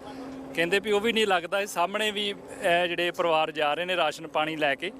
ਕਹਿੰਦੇ ਵੀ ਉਹ ਵੀ ਨਹੀਂ ਲੱਗਦਾ। ਇਹ ਸਾਹਮਣੇ ਵੀ ਇਹ ਜਿਹੜੇ ਪਰਿਵਾਰ ਜਾ ਰਹੇ ਨੇ ਰਾਸ਼ਨ ਪਾਣੀ ਲੈ ਕੇ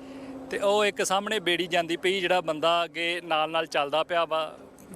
ਤੇ ਉਹ ਇੱਕ ਸਾਹਮਣੇ ਬੇੜੀ ਜਾਂਦੀ ਪਈ ਜਿਹੜਾ ਬੰਦਾ ਅੱਗੇ ਨਾਲ ਨਾਲ ਚੱਲਦਾ ਪਿਆ ਵਾ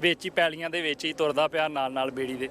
ਵਿੱਚ ਹੀ ਪੈਲੀਆਂ ਦੇ ਵਿੱਚ ਹੀ ਤੁਰਦਾ ਪਿਆ ਨਾਲ ਨਾਲ ਬੇੜੀ ਦੇ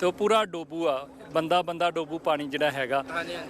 ਤੇ ਉਹ ਪੂਰਾ ਡੋਬੂ ਆ ਬੰਦਾ ਬੰਦਾ ਡੋਬੂ ਪਾਣੀ ਜਿਹੜਾ ਹੈਗਾ।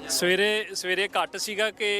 ਸਵੇਰੇ ਸਵੇਰੇ ਘੱਟ ਸੀਗਾ ਕਿ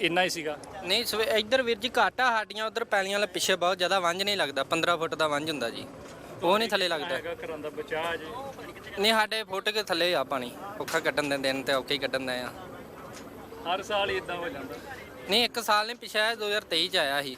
ਇੰਨਾ ਹੀ ਸੀਗਾ? ਨਹੀਂ ਸਵੇ ਇੱਧਰ ਵੀਰ ਜੀ ਘੱਟ ਸਾਡੀਆਂ ਉਧਰ ਪੈਲੀਆਂ ਵਾਲੇ ਪਿੱਛੇ ਬਹੁਤ ਜ਼ਿਆਦਾ ਵੰਜ ਨਹੀਂ ਲੱਗਦਾ 15 ਫੁੱਟ ਦਾ ਵੰਜ ਹੁੰਦਾ ਜੀ। ਉਹ ਨਹੀਂ ਥੱਲੇ ਲੱਗਦਾ। ਹੈਗਾ ਘਰਾਂ ਦਾ ਬਚਾਅ ਜੀ? ਨਹੀਂ ਸਾਡੇ ਫੁੱਟ ਕੇ ਥੱਲੇ ਆ ਪਾਣੀ ਔਖਾ ਕੱਢਣ ਦੇ ਦਿਨ ਤੇ ਔਖੇ ਹੀ ਕੱਢਣ ਦੇ ਆ। ਹਰ ਸਾਲ ਹੀ ਇਦਾਂ ਹੋ ਜਾਂਦਾ। ਨਹੀਂ ਇੱਕ ਸਾਲ ਨੇ ਪਿਛਾ 2023 ਚ ਆਇਆ ਸੀ।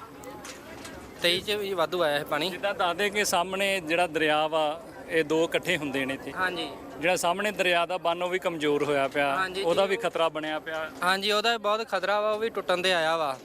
23 ਚ ਵੀ ਵਾਧੂ ਆਇਆ ਸੀ ਪਾਣੀ। ਜਿੱਦਾਂ ਦੱਸਦੇ ਕਿ ਸਾਹਮਣੇ ਜਿਹੜਾ ਦਰਿਆ ਵਾ ਇਹ ਦੋ ਇਕੱਠੇ ਹੁੰਦੇ ਨੇ ਇੱਥੇ। ਹਾਂਜੀ। ਜਿਹੜਾ ਸਾਹਮਣੇ ਦਰਿਆ ਦਾ ਬੰਨ ਉਹ ਵੀ ਕਮਜ਼ੋਰ ਹੋਇਆ ਪਿਆ। ਹਾਂਜੀ, ਉਹਦਾ। ਵੀ ਖਤਰਾ ਬਣਿਆ ਪਿਆ। ਹਾਂਜੀ ਉਹਦਾ ਬਹੁਤ ਖਤਰਾ ਵਾ ਉਹ ਵੀ ਟੁੱਟਣ ਦੇ ਆਇਆ ਵਾ।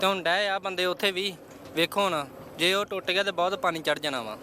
ਤੇ ਹੁਣ ਡੈ ਆ ਬੰਦੇ ਉੱਥੇ ਵੀ। ਵੇਖੋ ਹੁਣ ਜੇ ਉਹ ਟੁੱਟ ਗਿਆ ਤੇ ਬਹੁਤ ਪਾਣੀ ਚੜ ਜਾਣਾ ਵਾ।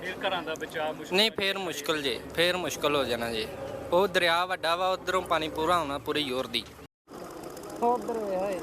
ਫਿਰ ਘਰਾਂ ਦਾ ਬਚਾਅ ਮੁਸ਼ਕਲ ਨਹੀਂ ਫੇਰ ਮੁਸ਼ਕਲ ਜੇ ਫੇਰ ਮੁਸ਼ਕਲ ਹੋ ਜਾਣਾ ਜੇ। ਉਹ ਦਰਿਆ ਵੱਡਾ ਵਾ ਉਧਰੋਂ ਪਾਣੀ ਪੂਰਾ ਹੋਣਾ ਪੂਰੇ ਜ਼ੋਰ ਦੀ। ਉਧਰ ਹੋਏ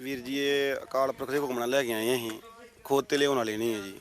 ਵੀਰ ਜੀ ਇਹ ਅਕਾਲ ਪੁਰਖ ਦੇ ਹੁਕਮ ਨਾਲ ਲੈ ਕੇ ਆਏ ਹਾਂ ਅਸੀਂ। ਖੋਦ ਤੇ ਲਿਆਉਣ ਵਾਲੇ ਨਹੀਂ ਹੈ ਜੀ।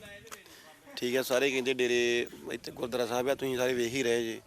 ਠੀਕ ਹੈ ਸਾਰੇ ਕਹਿੰਦੇ ਡੇਰੇ ਇੱਥੇ ਗੁਰਦੁਆਰਾ ਸਾਹਿਬ ਆ ਤੁਸੀਂ ਸਾਰੇ ਵੇਖ ਹੀ ਰਹੇ ਜੀ।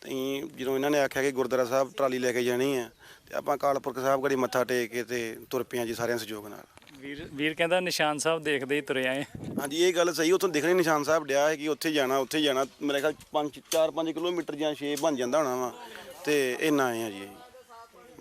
ਤਹੀਂ ਜਦੋਂ ਇਹਨਾਂ ਨੇ ਆਖਿਆ ਕਿ ਗੁਰਦੁਆਰਾ ਸਾਹਿਬ ਟਰਾਲੀ ਲੈ ਕੇ ਜਾਣੀ ਆ ਤੇ ਆਪਾਂ ਅਕਾਲ ਪੁਰਖ ਸਾਹਿਬ ਗੜੀ ਮੱਥਾ ਟੇਕ ਕੇ ਤੇ ਤੁਰ ਪਿਆ ਜੀ ਸਾਰਿਆਂ ਸਹਿਯੋਗ ਨਾਲ। ਵੀਰ ਵੀਰ ਕਹਿੰਦਾ ਨਿਸ਼ਾਨ ਸਾਹਿਬ ਦੇਖਦੇ ਹੀ ਤੁਰੇ ਆਏ ਹਾਂਜੀ ਇਹ ਗੱਲ ਸਹੀ ਉੱਥੋਂ ਦਿਖਣੀ ਨਿਸ਼ਾਨ ਸਾਹਿਬ ਡਿਆ ਹੈ ਕਿ ਉੱਥੇ ਜਾਣਾ ਉੱਥੇ ਜਾਣਾ। ਮੇਰੇ ਖਿਆਲ 5 4-5 ਕਿਲੋਮੀਟਰ ਜਾਂ 6 ਬਣ ਜਾਂਦਾ ਹੋਣਾ ਵਾ ਤੇ ਇੰਨਾ ਆਏ ਆ ਜੀ ਅਸੀਂ।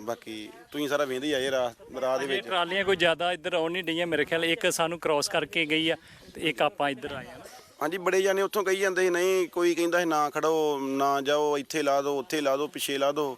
ਬਾਕੀ ਤੁਸੀਂ ਸਾਰਾ ਵੇਂਦੇ ਹੀ ਆਏ ਰਾਹ ਰਾਹ ਦੇ ਇਹ ਵਿੱਚ। ਟਰਾਲੀਆਂ ਕੋਈ ਜ਼ਿਆਦਾ ਇੱਧਰ ਆਉਣ ਨਹੀਂ ਡਈਆਂ ਮੇਰੇ ਖਿਆਲ ਇੱਕ ਸਾਨੂੰ ਕ੍ਰਾਸ ਕਰਕੇ ਗਈ ਆ ਤੇ ਇੱਕ ਆਪਾਂ ਇੱਧਰ ਆਏ ਆ। ਹਾਂਜੀ ਬੜੇ ਜਾਣੇ ਉੱਥੋਂ ਕਹੀ ਜਾਂਦੇ ਸੀ ਨਹੀਂ ਕੋਈ ਕਹਿੰਦਾ ਸੀ ਨਾ ਖੜੋ ਨਾ ਜਾਓ ਇੱਥੇ ਲਾ ਦਿਓ ਉੱਥੇ ਲਾ ਦਿਓ ਪਿੱਛੇ ਲਾ ਦਿਓ।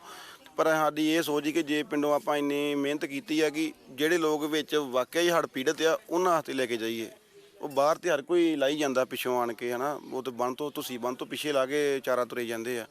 ਪਰ ਸਾਡੀ ਇਹ ਸੋਚ ਸੀ ਕਿ ਜੇ ਪਿੰਡੋਂ ਆਪਾਂ ਇੰਨੀ ਮਿਹਨਤ ਕੀਤੀ ਆ ਕਿ ਜਿਹੜੇ ਲੋਕ ਵਿੱਚ ਵਾਕਿਆ ਹੀ ਹੜ ਪੀੜਤ ਆ ਉਹਨਾਂ ਹੱਥੇ ਲੈ ਕੇ ਜਾਈਏ। ਉਹ ਬਾਹਰ ਤੇ ਹਰ ਕੋਈ ਲਾਈ ਜਾਂਦਾ ਪਿੱਛੋਂ ਆਣ ਕੇ, ਹਨਾ। ਉਹ ਤੇ ਬੰਨ ਤੋਂ ਤੁਸੀਂ ਬੰਨ ਤੋਂ ਪਿੱਛੇ ਲਾ ਕੇ ਚਾਰਾ ਤੁਰੇ ਜਾਂਦੇ ਆ।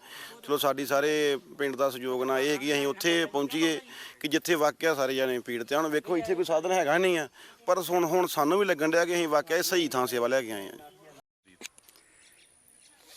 ਚਲੋ ਸਾਡੀ ਸਾਰੇ ਪਿੰਡ ਦਾ ਸਹਿਯੋਗ ਨਾਲ ਇਹ ਕਿ ਅਸੀਂ ਉੱਥੇ ਪਹੁੰਚੀਏ ਕਿ ਜਿੱਥੇ ਵਾਕਿਆ ਸਾਰੇ ਜਾਣੇ ਪੀੜਤ ਆ। ਹੁਣ ਵੇਖੋ, ਇੱਥੇ ਕੋਈ ਸਾਧਨ ਹੈਗਾ ਨਹੀਂ ਆ। ਪਰ ਹੁਣ ਹੁਣ ਸਾਨੂੰ ਵੀ ਲੱਗਣ ਡਿਆ ਕਿ ਅਸੀਂ ਵਾਕਿਆ ਸਹੀ ਥਾਂ ਸੇਵਾ ਲੈ ਕੇ ਆਏ ਆ।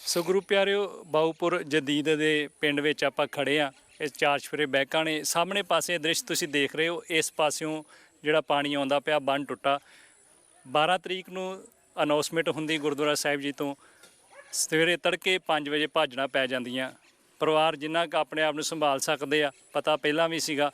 ਸੋ ਗੁਰੂ ਪਿਆਰਿਓ ਬਾਉਪੁਰ ਜਦੀਦ ਦੇ ਪਿੰਡ ਵਿੱਚ ਆਪਾਂ ਖੜੇ ਆ। ਇਹ ਚਾਰ ਚਫੇਰੇ ਬੈਕਾਂ ਨੇ ਸਾਹਮਣੇ ਪਾਸੇ ਦ੍ਰਿਸ਼ ਤੁਸੀਂ ਦੇਖ ਰਹੇ ਹੋ। ਇਸ ਪਾਸਿਓਂ ਜਿਹੜਾ ਪਾਣੀ ਆਉਂਦਾ ਪਿਆ, ਬੰਨ ਟੁੱਟਾ। 12 ਤਰੀਕ ਨੂੰ ਅਨਾਉਂਸਮੈਂਟ ਹੁੰਦੀ ਗੁਰਦੁਆਰਾ ਸਾਹਿਬ ਜੀ ਤੋਂ। ਸਵੇਰੇ ਤੜਕੇ 5 ਵਜੇ ਭਾਜਣਾ ਪੈ ਜਾਂਦੀਆਂ। ਪਰਿਵਾਰ ਜਿੰਨਾ ਕੁ ਆਪਣੇ ਆਪ ਨੂੰ ਸੰਭਾਲ ਸਕਦੇ ਆ, ਪਤਾ ਪਹਿਲਾਂ ਵੀ ਸੀਗਾ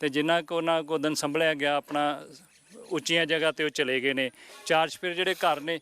ਤੇ ਜਿੰਨਾ ਕੁ ਉਹਨਾਂ ਕੋ ਦਿਨ ਸੰਭਲਿਆ ਗਿਆ, ਆਪਣਾ ਉੱਚੀਆਂ ਜਗ੍ਹਾ ਤੇ ਉਹ ਚਲੇ ਗਏ ਨੇ। ਚਾਰ ਚਫੇਰੇ ਜਿਹੜੇ ਘਰ ਨੇ,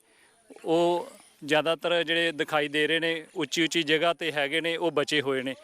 ਉਹ ਜ਼ਿਆਦਾਤਰ ਜਿਹੜੇ ਦਿਖਾਈ ਦੇ ਰਹੇ ਨੇ, ਉੱਚੀ ਉੱਚੀ ਜਗ੍ਹਾ ਤੇ ਹੈਗੇ ਨੇ, ਉਹ ਬਚੇ ਹੋਏ ਨੇ।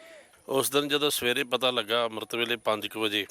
ਉਸ ਦਿਨ ਜਦੋਂ ਸਵੇਰੇ ਪਤਾ ਲੱਗਾ, ਅੰਮ੍ਰਿਤ ਵੇਲੇ 5:00 ਵਜੇ,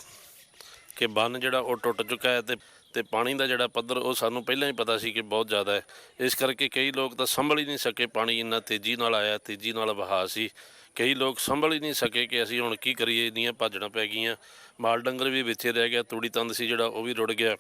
ਕਿ ਬੰਨ ਜਿਹੜਾ ਉਹ ਟੁੱਟ ਚੁੱਕਾ ਹੈ ਤੇ ਤੇ ਪਾਣੀ ਦਾ ਜਿਹੜਾ ਪੱਧਰ, ਉਹ ਸਾਨੂੰ ਪਹਿਲਾਂ ਹੀ ਪਤਾ ਸੀ ਕਿ ਬਹੁਤ ਜ਼ਿਆਦਾ ਹੈ। ਇਸ ਕਰਕੇ ਕਈ ਲੋਕ ਤਾਂ ਸੰਭਲ ਹੀ ਨਹੀਂ ਸਕੇ ਪਾਣੀ, ਇੰਨਾ ਤੇਜ਼ੀ ਨਾਲ ਆਇਆ, ਤੇਜ਼ੀ ਨਾਲ ਵਹਾਅ ਸੀ। ਕਈ ਲੋਕ ਸੰਭਲ ਹੀ ਨਹੀਂ ਸਕੇ ਕਿ ਅਸੀਂ ਹੁਣ ਕੀ ਕਰੀਏ, ਇੰਨੀਆਂ ਭਾਜਣਾ ਪੈ ਗਈਆਂ। ਮਾਲ ਡੰਗਰ ਵੀ ਵਿੱਚੇ ਰਹਿ ਗਿਆ, ਤੂੜੀ ਤੰਦ ਸੀ ਜਿਹੜਾ, ਉਹ ਵੀ ਰੁੜ ਗਿਆ।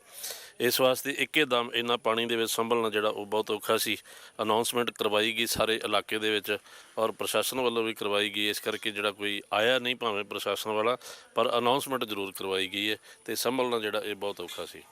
ਇਸ ਵਾਸਤੇ ਇੱਕੇ ਦਮ ਇੰਨਾ ਪਾਣੀ ਦੇ ਵਿੱਚ ਸੰਭਲਣਾ ਜਿਹੜਾ, ਉਹ ਬਹੁਤ ਔਖਾ ਸੀ। ਅਨਾਉਂਸਮੈਂਟ ਕਰਵਾਈ ਗਈ ਸਾਰੇ ਇਲਾਕੇ ਦੇ ਵਿੱਚ ਔਰ ਪ੍ਰਸ਼ਾਸਨ ਵੱਲੋਂ ਵੀ ਕਰਵਾਈ ਗਈ। ਇਸ ਕਰਕੇ ਜਿਹੜਾ ਕੋਈ ਆਇਆ ਨਹੀਂ ਭਾਵੇਂ ਪ੍ਰਸ਼ਾਸਨ ਵਾਲਾ, ਪਰ ਅਨਾਉਂਸਮੈਂਟ ਜ਼ਰੂਰ ਕਰਵਾਈ ਗਈ ਹੈ ਤੇ ਸੰਭਲਣਾ ਜਿਹੜਾ, ਇਹ ਬਹੁਤ ਔਖਾ ਸੀ।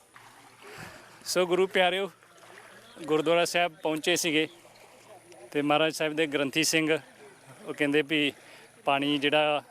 ਸੋ ਗੁਰੂ ਪਿਆਰਿਓ, ਗੁਰਦੁਆਰਾ ਸਾਹਿਬ ਪਹੁੰਚੇ ਸੀਗੇ ਤੇ ਮਹਾਰਾਜ ਸਾਹਿਬ ਦੇ ਗ੍ਰੰਥੀ ਸਿੰਘ, ਉਹ ਕਹਿੰਦੇ ਵੀ ਪਾਣੀ ਜਿਹੜਾ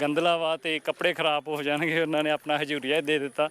ਗੰਦਲਾ ਵਾ ਤੇ ਕੱਪੜੇ ਖਰਾਬ ਹੋ ਜਾਣਗੇ, ਉਹਨਾਂ ਨੇ ਆਪਣਾ ਹਜੂਰੀਆ ਦੇ ਦਿੱਤਾ,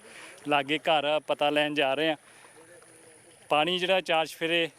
ਲਾਗੇ ਘਰ ਪਤਾ ਲੈਣ ਜਾ ਰਹੇ ਆ। ਪਾਣੀ ਜਿਹੜਾ ਚਾਰ ਚਫੇਰੇ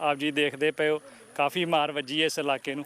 ਆਪ ਜੀ ਦੇਖਦੇ ਪਏ ਹੋ, ਕਾਫੀ ਮਾਰ ਵੱਜੀ ਇਸ ਇਲਾਕੇ ਨੂੰ।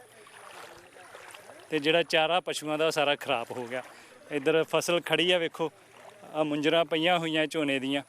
ਤੇ ਜਿਹੜਾ ਚਾਰਾ ਪਸ਼ੂਆਂ ਦਾ ਉਹ ਸਾਰਾ ਖਰਾਬ ਹੋ ਗਿਆ। ਇੱਧਰ ਫਸਲ ਖੜੀ ਆ ਵੇਖੋ ਆ ਮੁੰਜਰਾ ਪਈਆਂ ਹੋਈਆਂ ਝੋਨੇ ਦੀਆਂ।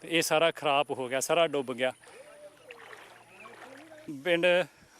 ਤੇ ਇਹ ਸਾਰਾ ਖਰਾਬ ਹੋ ਗਿਆ, ਸਾਰਾ ਡੁੱਬ ਗਿਆ। ਪਿੰਡ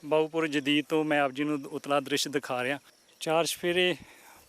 ਬਾਉਪੁਰ ਜਦੀਦ ਤੋਂ ਮੈਂ ਆਪ ਜੀ ਨੂੰ ਉਤਲਾ ਦ੍ਰਿਸ਼ ਦਿਖਾ ਰਿਹਾ। ਚਾਰ ਸਫੇਰੇ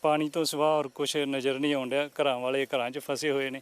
ਪਾਣੀ ਤੋਂ ਸਿਵਾ ਹੋਰ ਕੁਝ ਨਜ਼ਰ ਨਹੀਂ ਆਉਂਦਾ ਘਰਾਂ ਵਾਲੇ ਘਰਾਂ 'ਚ ਫਸੇ ਹੋਏ ਨੇ।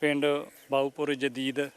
ਪਿੰਡ ਬਾਉਪੁਰ ਜਦੀਦ,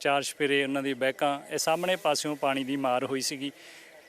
ਚਾਰ ਸਫੇਰੇ ਉਹਨਾਂ ਦੀ ਬੈਕਾਂ ਇਹ ਸਾਹਮਣੇ ਪਾਸਿਓਂ ਪਾਣੀ ਦੀ ਮਾਰ ਹੋਈ ਸੀਗੀ।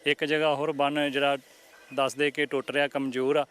ਇੱਕ ਜਗ੍ਹਾ ਹੋਰ ਬੰਨ ਜਿਹੜਾ ਦੱਸਦੇ ਕਿ ਟੁੱਟ ਰਿਹਾ, ਕਮਜ਼ੋਰ ਆ।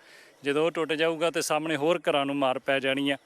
ਜਦੋਂ ਉਹ ਟੁੱਟ ਜਾਊਗਾ ਤੇ ਸਾਹਮਣੇ ਹੋਰ ਘਰਾਂ ਨੂੰ ਮਾਰ ਪੈ ਜਾਣੀ ਆ।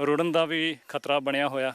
ਰੁੜਨ ਦਾ ਵੀ ਖਤਰਾ ਬਣਿਆ ਹੋਇਆ।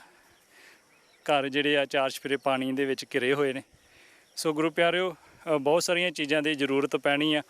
ਘਰ ਜਿਹੜੇ ਆ, ਚਾਰ ਚਫੇਰੇ ਪਾਣੀ ਦੇ ਵਿੱਚ ਘਿਰੇ ਹੋਏ ਨੇ। ਸੋ ਗੁਰੂ ਪਿਆਰਿਓ ਬਹੁਤ ਸਾਰੀਆਂ ਚੀਜ਼ਾਂ ਦੀ ਜ਼ਰੂਰਤ ਪੈਣੀ ਆ।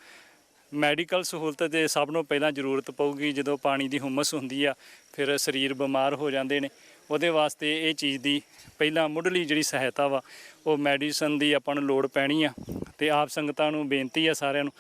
ਮੈਡੀਕਲ ਸਹੂਲਤ ਦੇ ਸਭ ਨੂੰ ਪਹਿਲਾਂ ਜ਼ਰੂਰਤ ਪਊਗੀ। ਜਦੋਂ ਪਾਣੀ ਦੀ ਹੁਮਸ ਹੁੰਦੀ ਆ, ਫਿਰ ਸਰੀਰ ਬਿਮਾਰ ਹੋ ਜਾਂਦੇ ਨੇ। ਉਹਦੇ ਵਾਸਤੇ ਇਹ ਚੀਜ਼ ਦੀ ਪਹਿਲਾਂ ਮੁੱਢਲੀ ਜਿਹੜੀ ਸਹਾਇਤਾ ਵਾ, ਉਹ ਮੈਡੀਸਨ ਦੀ ਆਪਾਂ ਨੂੰ ਲੋੜ ਪੈਣੀ ਆ। ਤੇ ਆਪ ਸੰਗਤਾਂ ਨੂੰ ਬੇਨਤੀ ਆ ਸਾਰਿਆਂ ਨੂੰ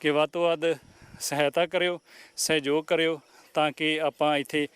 ਕਿ ਵੱਧ ਤੋਂ ਵੱਧ ਸਹਾਇਤਾ ਕਰਿਓ, ਸਹਿਯੋਗ ਕਰਿਓ, ਤਾਂ ਕਿ ਆਪਾਂ ਇੱਥੇ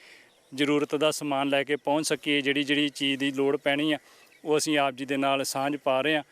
ਜ਼ਰੂਰਤ ਦਾ ਸਮਾਨ ਲੈ ਕੇ ਪਹੁੰਚ ਸਕੀਏ, ਜਿਹੜੀ ਜਿਹੜੀ ਚੀਜ਼ ਦੀ ਲੋੜ ਪੈਣੀ ਆ, ਉਹ ਅਸੀਂ ਆਪ ਜੀ ਦੇ ਨਾਲ ਸਾਂਝ ਪਾ ਰਹੇ ਆ।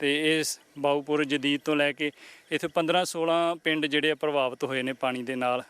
ਤੇ ਇਸ ਬਾਉਪੁਰ ਜਦੀਦ ਤੋਂ ਲੈ ਕੇ ਇੱਥੇ 15 16 ਪਿੰਡ ਜਿਹੜੇ ਆ ਪ੍ਰਭਾਵਿਤ ਹੋਏ ਨੇ ਪਾਣੀ ਦੇ ਨਾਲ।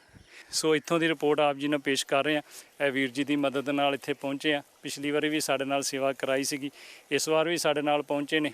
ਸੋ ਇੱਥੋਂ ਦੀ ਰਿਪੋਰਟ ਆਪ ਜੀ ਨਾਲ ਪੇਸ਼ ਕਰ ਰਹੇ ਆ। ਇਹ ਵੀਰ ਜੀ ਦੀ ਮਦਦ ਨਾਲ ਇੱਥੇ ਪਹੁੰਚੇ ਆ। ਪਿਛਲੀ ਵਾਰੀ ਵੀ ਸਾਡੇ ਨਾਲ ਸੇਵਾ ਕਰਾਈ ਸੀਗੀ, ਇਸ ਵਾਰ ਵੀ ਸਾਡੇ ਨਾਲ ਪਹੁੰਚੇ ਨੇ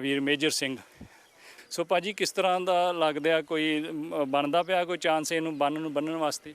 ਵੀਰ ਮੇਜਰ ਸਿੰਘ। ਸੋ ਭਾਜੀ ਕਿਸ ਤਰ੍ਹਾਂ ਦਾ ਲੱਗਦਾ ਕੋਈ ਬਣਦਾ ਪਿਆ ਕੋਈ ਚਾਂਸ ਇਹਨੂੰ ਬੰਨ ਨੂੰ, ਬੰਨਣ ਵਾਸਤੇ?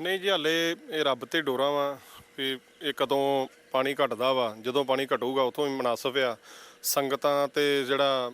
ਨਹੀਂ ਜੀ, ਹਲੇ ਇਹ ਰੱਬ ਤੇ ਡੋਰਾ ਵਾ ਵੀ ਇਹ ਕਦੋਂ ਪਾਣੀ ਘਟਦਾ ਵਾ, ਜਦੋਂ ਪਾਣੀ ਘਟੂਗਾ ਉਥੋਂ ਹੀ ਮناسب ਆ। ਸੰਗਤਾਂ ਤੇ ਜਿਹੜਾ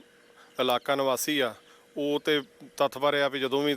ਇਲਾਕਾ ਨਿਵਾਸੀ ਆ, ਉਹ ਤੇ ਤੱਥ ਬਾਰੇ ਆ ਵੀ ਜਦੋਂ ਵੀ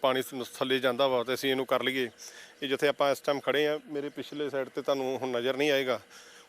ਪਾਣੀ ਥੱਲੇ ਜਾਂਦਾ ਵਾ ਤੇ ਅਸੀਂ ਇਹਨੂੰ ਕਰ ਲਈਏ। ਇਹ ਜਿੱਥੇ ਆਪਾਂ ਇਸ ਟਾਈਮ ਖੜੇ ਆ, ਮੇਰੇ ਪਿਛਲੇ ਸਾਈਡ ਤੇ ਤੁਹਾਨੂੰ ਹੁਣ ਨਜ਼ਰ ਨਹੀਂ ਆਏਗਾ।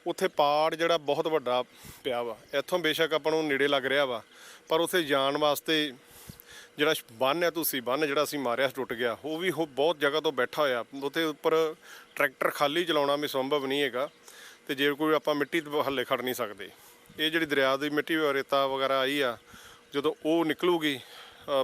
ਉੱਥੇ ਪਾੜ ਜਿਹੜਾ ਬਹੁਤ ਵੱਡਾ ਪਿਆ ਵਾ। ਇੱਥੋਂ ਬੇਸ਼ੱਕ ਆਪਾਂ ਨੂੰ ਨੇੜੇ ਲੱਗ ਰਿਹਾ ਵਾ, ਪਰ ਉੱਥੇ ਜਾਣ ਵਾਸਤੇ ਜਿਹੜਾ ਬੰਨ ਹੈ ਤੁਸੀਂ ਬੰਨ੍ਹ ਜਿਹੜਾ ਅਸੀਂ ਮਾਰਿਆ ਸੀ, ਟੁੱਟ ਗਿਆ। ਉਹ ਵੀ ਉਹ ਬਹੁਤ ਜਗ੍ਹਾ ਤੋਂ ਬੈਠਾ ਹੋਇਆ। ਉੱਥੇ ਉੱਪਰ ਟਰੈਕਟਰ ਖਾਲੀ ਚਲਾਉਣਾ ਵੀ ਸੰਭਵ ਨਹੀਂ ਹੈਗਾ ਤੇ ਜੇ ਕੋਈ ਆਪਾਂ ਮਿੱਟੀ ਹੱਲੇ ਖੜ ਨਹੀਂ ਸਕਦੇ। ਇਹ ਜਿਹੜੀ ਦਰਿਆ ਦੀ ਮਿੱਟੀ ਰੇਤਾ ਵਗੈਰਾ ਆਈ ਆ, ਜਦੋਂ ਉਹ ਨਿਕਲੂਗੀ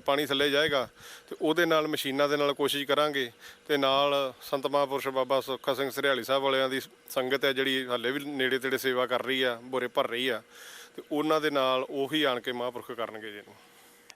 ਪਾਣੀ ਥੱਲੇ ਜਾਏਗਾ ਤੇ ਉਹਦੇ ਨਾਲ ਮਸ਼ੀਨਾਂ ਦੇ ਨਾਲ ਕੋਸ਼ਿਸ਼ ਕਰਾਂਗੇ ਤੇ ਨਾਲ ਸੰਤ ਮਹਾਂਪੁਰਸ਼ ਬਾਬਾ ਸੁੱਖਾ ਸਿੰਘ ਸਰਿਆਲੀ ਸਾਹਿਬ ਵਾਲਿਆਂ ਦੀ ਸੰਗਤ ਹੈ ਜਿਹੜੀ ਹਾਲੇ ਵੀ ਨੇੜੇ ਤੇੜੇ ਸੇਵਾ ਕਰ ਰਹੀ ਆ, ਬੋਰੇ ਭਰ ਰਹੀ ਆ ਤੇ ਉਹਨਾਂ ਦੇ ਨਾਲ ਉਹੀ ਆਣ ਕੇ ਮਹਾਂਪੁਰਖ ਕਰਨਗੇ ਜੀ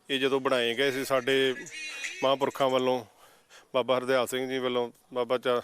ਇਹ ਜਦੋਂ ਬਣਾਏ ਗਏ ਸੀ ਸਾਡੇ ਮਹਾਂਪੁਰਖਾਂ ਵੱਲੋਂ, ਬਾਬਾ ਹਰਦਿਆਲ ਸਿੰਘ ਜੀ ਵੱਲੋਂ, ਬਾਬਾ ਚਾ,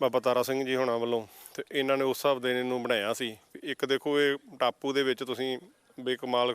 ਬਾਬਾ ਤਾਰਾ ਸਿੰਘ ਜੀ ਹੋਣਾ ਵੱਲੋਂ, ਤੇ ਇਹਨਾਂ ਨੇ ਉਸ ਹਿਸਾਬ ਦੇ ਇਹਨੂੰ ਬਣਾਇਆ ਸੀ। ਇੱਕ ਦੇਖੋ ਇਹ ਟਾਪੂ ਦੇ ਵਿੱਚ ਤੁਸੀਂ ਬੇਕਮਾਲ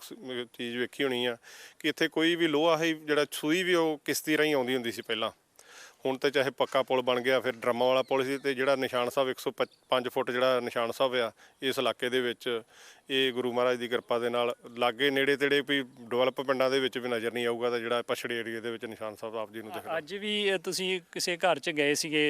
ਚੀਜ਼ ਵੇਖੀ ਹੋਣੀ ਆ ਕਿ ਇੱਥੇ ਕੋਈ ਵੀ ਲੋਹਾ ਹੈ ਜਿਹੜਾ ਸੂਈ ਵੀ ਉਹ ਕਿਸ਼ਤੀ ਰਾਹੀਂ ਆਉਂਦੀ ਹੁੰਦੀ ਸੀ ਪਹਿਲਾਂ। ਹੁਣ ਤੇ ਚਾਹੇ ਪੱਕਾ ਪੁਲ ਬਣ ਗਿਆ ਫਿਰ ਡਰਮਾਂ ਵਾਲਾ ਪੁਲ ਸੀ ਤੇ ਜਿਹੜਾ ਨਿਸ਼ਾਨ ਸਾਹਿਬ 105 ਫੁੱਟ ਜਿਹੜਾ ਨਿਸ਼ਾਨ ਸਾਹਿਬ ਆ ਇਸ ਇਲਾਕੇ ਦੇ ਵਿੱਚ ਇਹ ਗੁਰੂ ਮਹਾਰਾਜ ਦੀ ਕਿਰਪਾ ਦੇ ਨਾਲ ਲਾਗੇ ਨੇੜੇ ਤੇੜੇ ਵੀ ਡਿਵੈਲਪ ਪਿੰਡਾਂ ਦੇ ਵਿੱਚ ਵੀ ਨਜ਼ਰ ਨਹੀਂ ਆਊਗਾ ਤਾਂ ਜਿਹੜਾ ਪਛੜੇ ਏਰੀਏ ਦੇ ਵਿੱਚ ਨਿਸ਼ਾਨ ਸਾਹਿਬ ਆਪ ਜੀ ਨੂੰ ਦਿਖਦਾ ਅੱਜ ਵੀ ਤੁਸੀਂ ਕਿਸੇ ਘਰ 'ਚ ਗਏ ਸੀਗੇ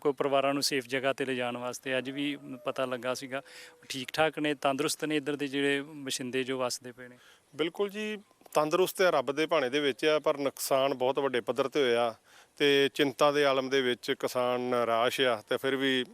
ਕੋਈ ਪਰਿਵਾਰਾਂ ਨੂੰ ਸੇਫ ਜਗ੍ਹਾ ਤੇ ਲਿਜਾਣ ਵਾਸਤੇ ਅੱਜ ਵੀ ਪਤਾ ਲੱਗਾ ਸੀਗਾ। ਠੀਕ ਠਾਕ ਨੇ ਤੰਦਰੁਸਤ ਨੇ ਇੱਧਰ ਦੇ ਜਿਹੜੇ ਵਸਿੰਦੇ ਜੋ ਵਸਦੇ ਪਏ ਨੇ? ਬਿਲਕੁਲ ਜੀ ਤੰਦਰੁਸਤ ਹੈ ਰੱਬ ਦੇ ਭਾਣੇ ਦੇ ਵਿੱਚ ਆ, ਪਰ ਨੁਕਸਾਨ ਬਹੁਤ ਵੱਡੇ ਪੱਧਰ ਤੇ ਹੋਇਆ। ਤੇ ਚਿੰਤਾ ਦੇ ਆਲਮ ਦੇ ਵਿੱਚ ਕਿਸਾਨ ਨਿਰਾਸ਼ ਆ, ਤੇ ਫਿਰ ਵੀ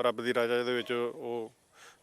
ਰੱਬ ਦੀ ਰਾਜਾ ਦੇ ਵਿੱਚ ਉਹ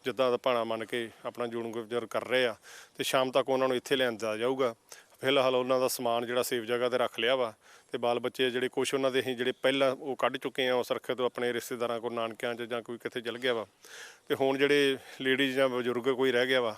ਜਿੱਦਾਂ ਦਾ ਭਾਣਾ ਮੰਨ ਕੇ ਆਪਣਾ ਜੂਣ ਗੁਜ਼ਰ ਕਰ ਰਹੇ ਆ, ਤੇ ਸ਼ਾਮ ਤੱਕ ਉਹਨਾਂ ਨੂੰ ਇੱਥੇ ਲਿਆਂਦਾ ਜਾਊਗਾ। ਫਿਲਹਾਲ ਉਹਨਾਂ ਦਾ ਸਮਾਨ ਜਿਹੜਾ ਸੇਫ ਜਗ੍ਹਾ ਤੇ ਰੱਖ ਲਿਆ ਵਾ, ਤੇ ਬਾਲ ਬੱਚੇ ਜਿਹੜੇ ਕੁਛ ਉਹਨਾਂ ਦੇ ਅਸੀਂ ਜਿਹੜੇ ਪਹਿਲਾਂ ਉਹ ਕੱਢ ਚੁੱਕੇ ਆ ਉਹ ਰੱਖੇ ਤੋਂ ਆਪਣੇ ਰਿਸ਼ਤੇਦਾਰਾਂ ਕੋਲ, ਨਾਨਕਿਆਂ 'ਚ ਜਾਂ ਕੋਈ ਕਿੱਥੇ ਚਲ ਗਿਆ ਵਾ। ਤੇ ਹੁਣ ਜਿਹੜੇ ਲੇਡੀਜ਼ ਜਾਂ ਬਜ਼ੁਰਗ ਕੋਈ ਰਹਿ ਗਿਆ ਵਾ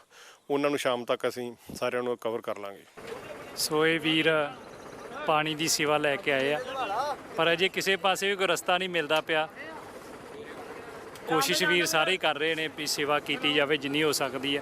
ਉਹਨਾਂ ਨੂੰ ਸ਼ਾਮ ਤੱਕ ਅਸੀਂ ਸਾਰਿਆਂ ਨੂੰ ਕਵਰ ਕਰ ਲਾਂਗੇ। ਸੋ ਇਹ ਵੀਰ ਪਾਣੀ ਦੀ ਸੇਵਾ ਲੈ ਕੇ ਆਏ ਆ। ਪਰ ਅਜੇ ਕਿਸੇ ਪਾਸੇ ਵੀ ਕੋਈ ਰਸਤਾ ਨਹੀਂ ਮਿਲਦਾ ਪਿਆ। ਕੋਸ਼ਿਸ਼ ਵੀਰ ਸਾਰੇ ਹੀ ਕਰ ਰਹੇ ਨੇ ਵੀ ਸੇਵਾ ਕੀਤੀ ਜਾਵੇ ਜਿੰਨੀ ਹੋ ਸਕਦੀ ਹੈ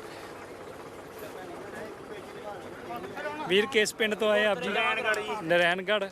ਵੀਰ ਕਿਸ ਪਿੰਡ ਤੋਂ ਆਏ ਆਪ ਜੀ? ਨਰੈਣਗੜ੍ਹ।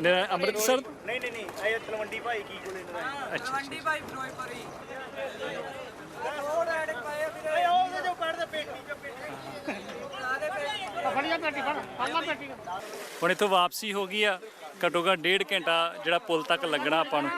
ਨਰੈਣ ਅੰਮ੍ਰਿਤਸਰ? ਨਹੀਂ ਨਹੀਂ ਨਹੀਂ ਇਹ ਤਲਵੰਡੀ ਭਾਈ ਕੀ ਕੋਲੇ ਅੱਛਾ ਮੰਡੀ ਭਾਈ ਫਿਰੋਜ਼ਪੁਰੀ ਉਹ ਰੈਡ ਪਾਏ ਵੀਰੇ ਉਹ ਜੋ ਕੱਢਦੇ ਪੇਟੀ ਚੋਂ ਪੇਟੀ ਫੜੀਆ ਪੇਟੀ ਫੜ ਫੜਲਾ ਪੇਟੀ ਹੁਣ ਇੱਥੋਂ ਵਾਪਸੀ ਹੋ ਗਈ ਆ ਘੱਟੋ ਘੱਟ ਡੇਢ ਘੰਟਾ ਜਿਹੜਾ ਪੁਲ ਤੱਕ ਲੱਗਣਾ ਆਪਾਂ ਨੂੰ।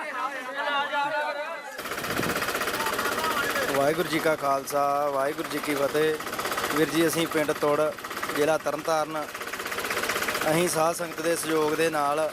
ਵਾਹਿਗੁਰੂ ਜੀ ਕਾ ਖਾਲਸਾ ਵਾਹਿਗੁਰੂ ਜੀ ਕੀ ਫਤਿਹ। ਵੀਰ ਜੀ ਅਸੀਂ ਪਿੰਡ ਤੁੜ ਜ਼ਿਲ੍ਹਾ ਤਰਨਤਾਰਨ। ਅਸੀਂ ਸਾਧ ਸੰਗਤ ਦੇ ਸਹਿਯੋਗ ਦੇ ਨਾਲ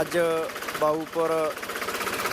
ਅੱਜ ਬਾਊਪੁਰ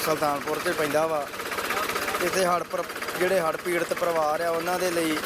ਸੁਲਤਾਨਪੁਰ ਤੇ ਪੈਂਦਾ ਵਾ। ਇੱਥੇ ਹੜ੍ਹ ਪਰ ਜਿਹੜੇ ਹੜ੍ਹ ਪੀੜਤ ਪਰਿਵਾਰ ਆ ਉਹਨਾਂ ਦੇ ਲਈ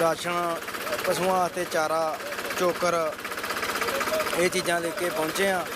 ਰਾਸ਼ਨ ਪਸ਼ੂਆਂ ਵਾਸਤੇ ਚਾਰਾ, ਚੋਕਰ ਇਹ ਚੀਜ਼ਾਂ ਲੈ ਕੇ ਪਹੁੰਚੇ ਆ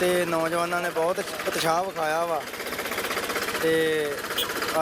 ਤੇ ਨੌਜਵਾਨਾਂ ਨੇ ਬਹੁਤ ਉਤਸ਼ਾਹ ਵਿਖਾਇਆ ਵਾ ਤੇ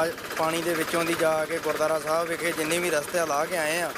ਅੱਜ ਪਾਣੀ ਦੇ ਵਿੱਚੋਂ ਦੀ ਜਾ ਕੇ ਗੁਰਦੁਆਰਾ ਸਾਹਿਬ ਵਿਖੇ ਜਿੰਨੇ ਵੀ ਰਸਤੇ ਲਾ ਕੇ ਆਏ ਆ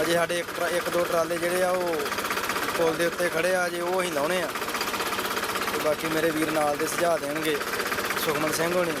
ਅਜੇ ਸਾਡੇ ਇੱਕ ਟਰਾ- ਇੱਕ ਦੋ ਟਰਾਲੇ ਜਿਹੜੇ ਆ ਉਹ ਪੁਲ ਦੇ ਉੱਤੇ ਖੜੇ ਆ ਜੇ ਉਹ ਅਸੀਂ ਲਾਉਣੇ ਆ। ਤੇ ਬਾਕੀ ਮੇਰੇ ਵੀਰ ਨਾਲ ਦੇ ਸੁਝਾਅ ਦੇਣਗੇ ਸੁਖਮਨ ਸਿੰਘ ਹੋਣੀ।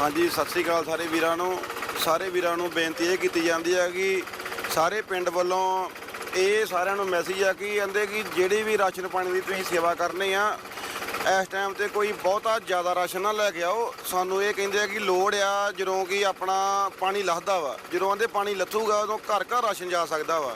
ਹਾਂਜੀ, ਸਤਿ ਸ੍ਰੀ ਅਕਾਲ ਸਾਰੇ ਵੀਰਾਂ ਨੂੰ। ਸਾਰੇ ਵੀਰਾਂ ਨੂੰ ਬੇਨਤੀ ਇਹ ਕੀਤੀ ਜਾਂਦੀ ਹੈ ਕਿ ਸਾਰੇ ਪਿੰਡ ਵੱਲੋਂ ਇਹ ਸਾਰਿਆਂ ਨੂੰ ਮੈਸੇਜ ਆ ਕਿ ਕਹਿੰਦੇ ਕਿ ਜਿਹੜੀ ਵੀ ਰਾਸ਼ਨ ਪਾਣੀ ਦੀ ਤੁਸੀਂ ਸੇਵਾ ਕਰਨੀ ਆ, ਇਸ ਟਾਈਮ ਤੇ ਕੋਈ ਬਹੁਤਾ ਜ਼ਿਆਦਾ ਰਾਸ਼ਨ ਨਾ ਲੈ ਕੇ ਆਓ। ਸਾਨੂੰ ਇਹ ਕਹਿੰਦੇ ਆ ਕਿ ਲੋੜ ਆ ਜਦੋਂ ਕਿ ਆਪਣਾ ਪਾਣੀ ਲੱਥਦਾ ਵਾ, ਜਦੋਂ ਆਂਦੇ ਪਾਣੀ ਲੱਥੂਗਾ ਉਦੋਂ ਘਰ ਘਰ ਰਾਸ਼ਨ ਜਾ ਸਕਦਾ ਵਾ।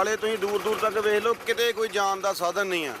ਹਲੇ ਤੁਸੀਂ ਦੂਰ ਦੂਰ ਤੱਕ ਵੇਖ ਲਓ, ਕਿਤੇ ਕੋਈ ਜਾਣ ਦਾ ਸਾਧਨ ਨਹੀਂ ਆ।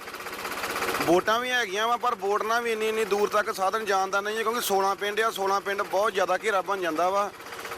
ਵੋਟਾਂ ਵੀ ਹੈਗੀਆਂ ਵਾ, ਪਰ ਵੋਟ ਨਾਲ ਵੀ ਇੰਨੀ ਇੰਨੀ ਦੂਰ ਤੱਕ ਸਾਧਨ ਜਾਣ ਦਾ ਨਹੀਂ ਹੈ ਕਿਉਂਕਿ 16 ਪਿੰਡ ਆ 16 ਪਿੰਡ ਬਹੁਤ ਜ਼ਿਆਦਾ ਘੇਰਾ ਬਣ ਜਾਂਦਾ ਵਾ।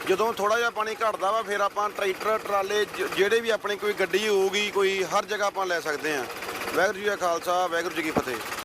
ਜਦੋਂ ਥੋੜਾ ਜਿਹਾ ਪਾਣੀ ਘਟਦਾ ਵਾ, ਫਿਰ ਆਪਾਂ ਟਰੈਕਟਰ, ਟਰਾਲੇ, ਜ- ਜਿਹੜੇ ਵੀ ਆਪਣੀ ਕੋਈ ਗੱਡੀ ਹੋਊਗੀ, ਕੋਈ ਹਰ ਜਗ੍ਹਾ ਆਪਾਂ ਲੈ ਸਕਦੇ ਆ ਵਾਹਿਗੁਰੂ ਜੀ ਕਾ ਖਾਲਸਾ, ਵਾਹਿਗੁਰੂ ਜੀ ਕੀ ਫਤਿਹ।